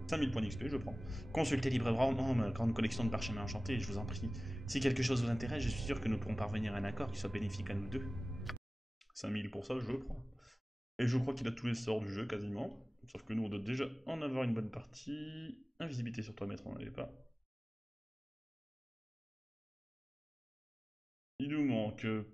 5000 points d'XP, je prends. Consultez librement ma grande collection de parchemins enchantés, je vous en prie. Si quelque chose vous intéresse, je suis sûr que nous pourrons parvenir à un accord qui soit bénéfique à nous deux. 5000 pour ça, je prends. Et je crois qu'il a tous les sorts du jeu quasiment. Sauf que nous, on doit déjà en avoir une bonne partie. Invisibilité sur 3 mètres, on n'en avait pas. Il nous manque euh,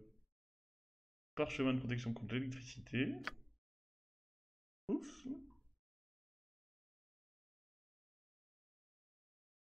parchemin de protection contre l'électricité. Ouf.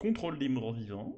Contrôle des morts vivants.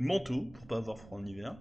Manteau pour pas avoir froid en hiver.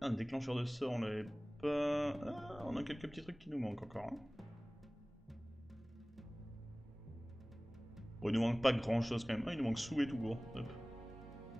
Un déclencheur de sort, on l'avait pas. Ah, on a quelques petits trucs qui nous manquent encore. hein. Bon, il nous manque pas grand chose quand même. Ah, il nous manque sous et tout court. Hop.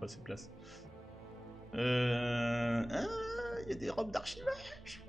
Pas assez de place. Euh... Ah, il y a des robes d'archivage.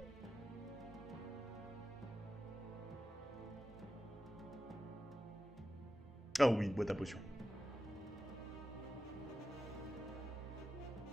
Ah oui, boîte à potions.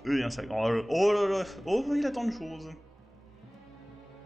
Et un sac. Oh là oh là là. Oh, il a tant de choses.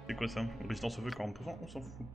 C'est quoi ça? Résistance au feu 40%, on s'en fout.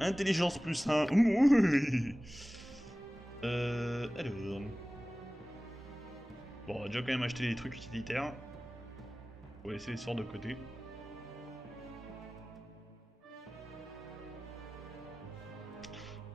Intelligence plus 1. Oui. Euh, alors. Bon, on va déjà quand même acheter des trucs utilitaires. On va laisser les sorts de côté.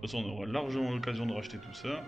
Toute façon, on aura largement l'occasion de racheter tout ça.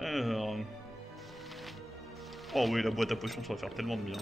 Alors... Oh oui, la boîte à potions, ça va faire tellement de bien.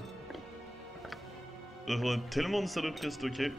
J'aurais tellement de saloperies à stocker.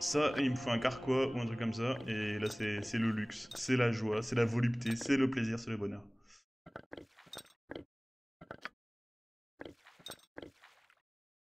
Ça, il me faut un carquois ou un truc comme ça, et là c'est le luxe, c'est la joie, c'est la volupté, c'est le plaisir, c'est le bonheur.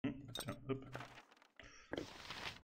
Hum, Tiens, hop.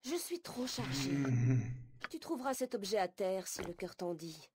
Je suis trop. Hum. Tu trouveras cet objet à terre si le cœur t'en dit.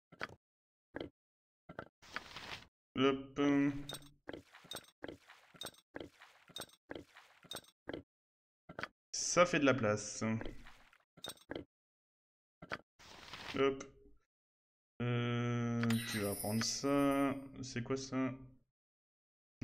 Hop. Ça fait de la place. Hop. Euh, tu vas prendre ça. C'est quoi ça?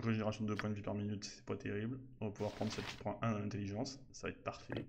Régénération de 2 points de vie par minute, c'est pas terrible. On va pouvoir prendre 7.1 en intelligence, ça va être parfait.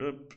Hop.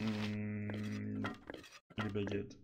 Hmm, les baguettes,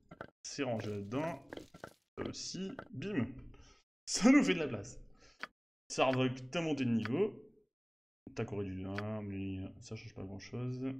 c'est rangé là-dedans. Aussi, bim Ça nous fait de la place. Sarvok, t'as monté de niveau. T'as couru du 1, mais ça change pas grand-chose.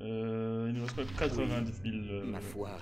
Euh, il nous reste quoi 90 000 euh, Ma foi,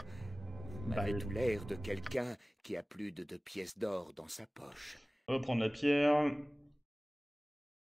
m'avez tout l'air de quelqu'un qui a plus de deux pièces d'or dans sa poche. On va prendre la pierre.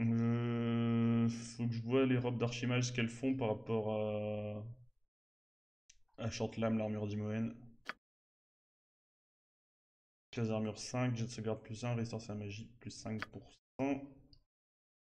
Euh, faut que je vois les robes d'archimage, ce qu'elles font par rapport à... à Chantelam, l'armure d'Imoen. Classe d'armure 5, jet de sauvegarde plus 1, résistance à la magie plus 5%.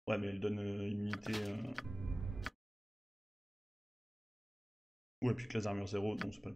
Ouais, mais elle donne euh, immunité. euh. Ouais, puis classe d'armure 0, non, c'est pas le.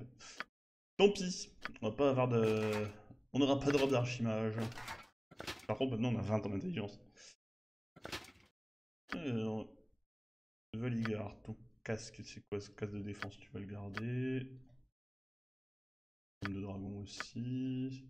Tant pis, on va pas avoir de. On n'aura pas de robe d'archimage. Par contre, maintenant on a 20 en intelligence. Alors, Valigar, ton casque, c'est quoi ce casque de défense? Tu vas le garder. Homme de dragon aussi.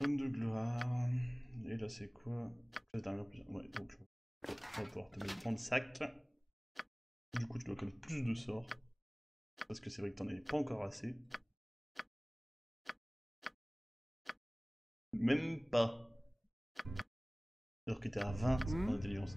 Homme de gloire. Et là, c'est quoi? Classe d'armure plus. Ouais, donc on va pouvoir te mettre dans le sac. Du coup, tu dois connaître plus de sorts. Parce que c'est vrai que t'en avais pas encore assez. Même pas. Alors que t'es à 20 en intelligence.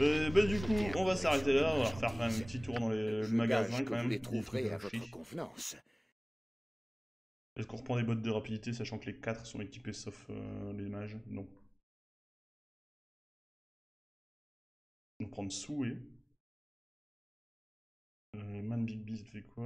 Euh, bah du coup, on va s'arrêter là, on va refaire quand même un petit tour dans les Je magasins quand même. Est-ce qu'on reprend des bottes de rapidité, sachant que les 4 sont équipés sauf euh, les mages? Non. On va prendre Souhait. Euh, Man Big Beast fait quoi?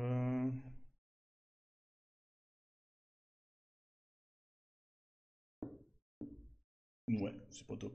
Ouais, c'est pas top.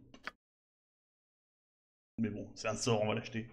Mais bon, c'est un sort, on va l'acheter.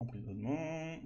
Emprisonnement.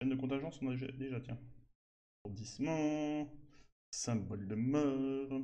Chaîne de contingence, on a déjà, tiens. Arrondissement. Symbole de mort.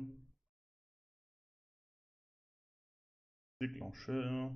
Déclencheur.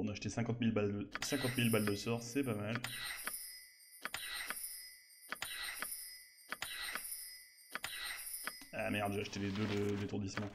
Bon, on a acheté 50 000 balles de, 50 000 balles de sort, c'est pas mal. Ah merde, j'ai acheté les deux de- d'étourdissement.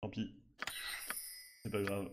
Tant pis. C'est pas grave.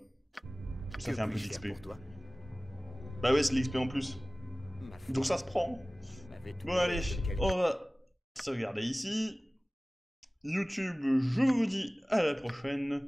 Ça fait un peu d'XP. Bah ouais, c'est l'XP en plus. Donc ça se prend. Bon allez, on va sauvegarder ici. YouTube, je vous dis à la prochaine.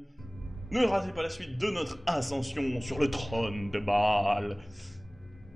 Ne ratez pas la suite de notre ascension sur le trône de Baal.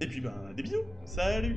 Et puis ben, des bisous. Salut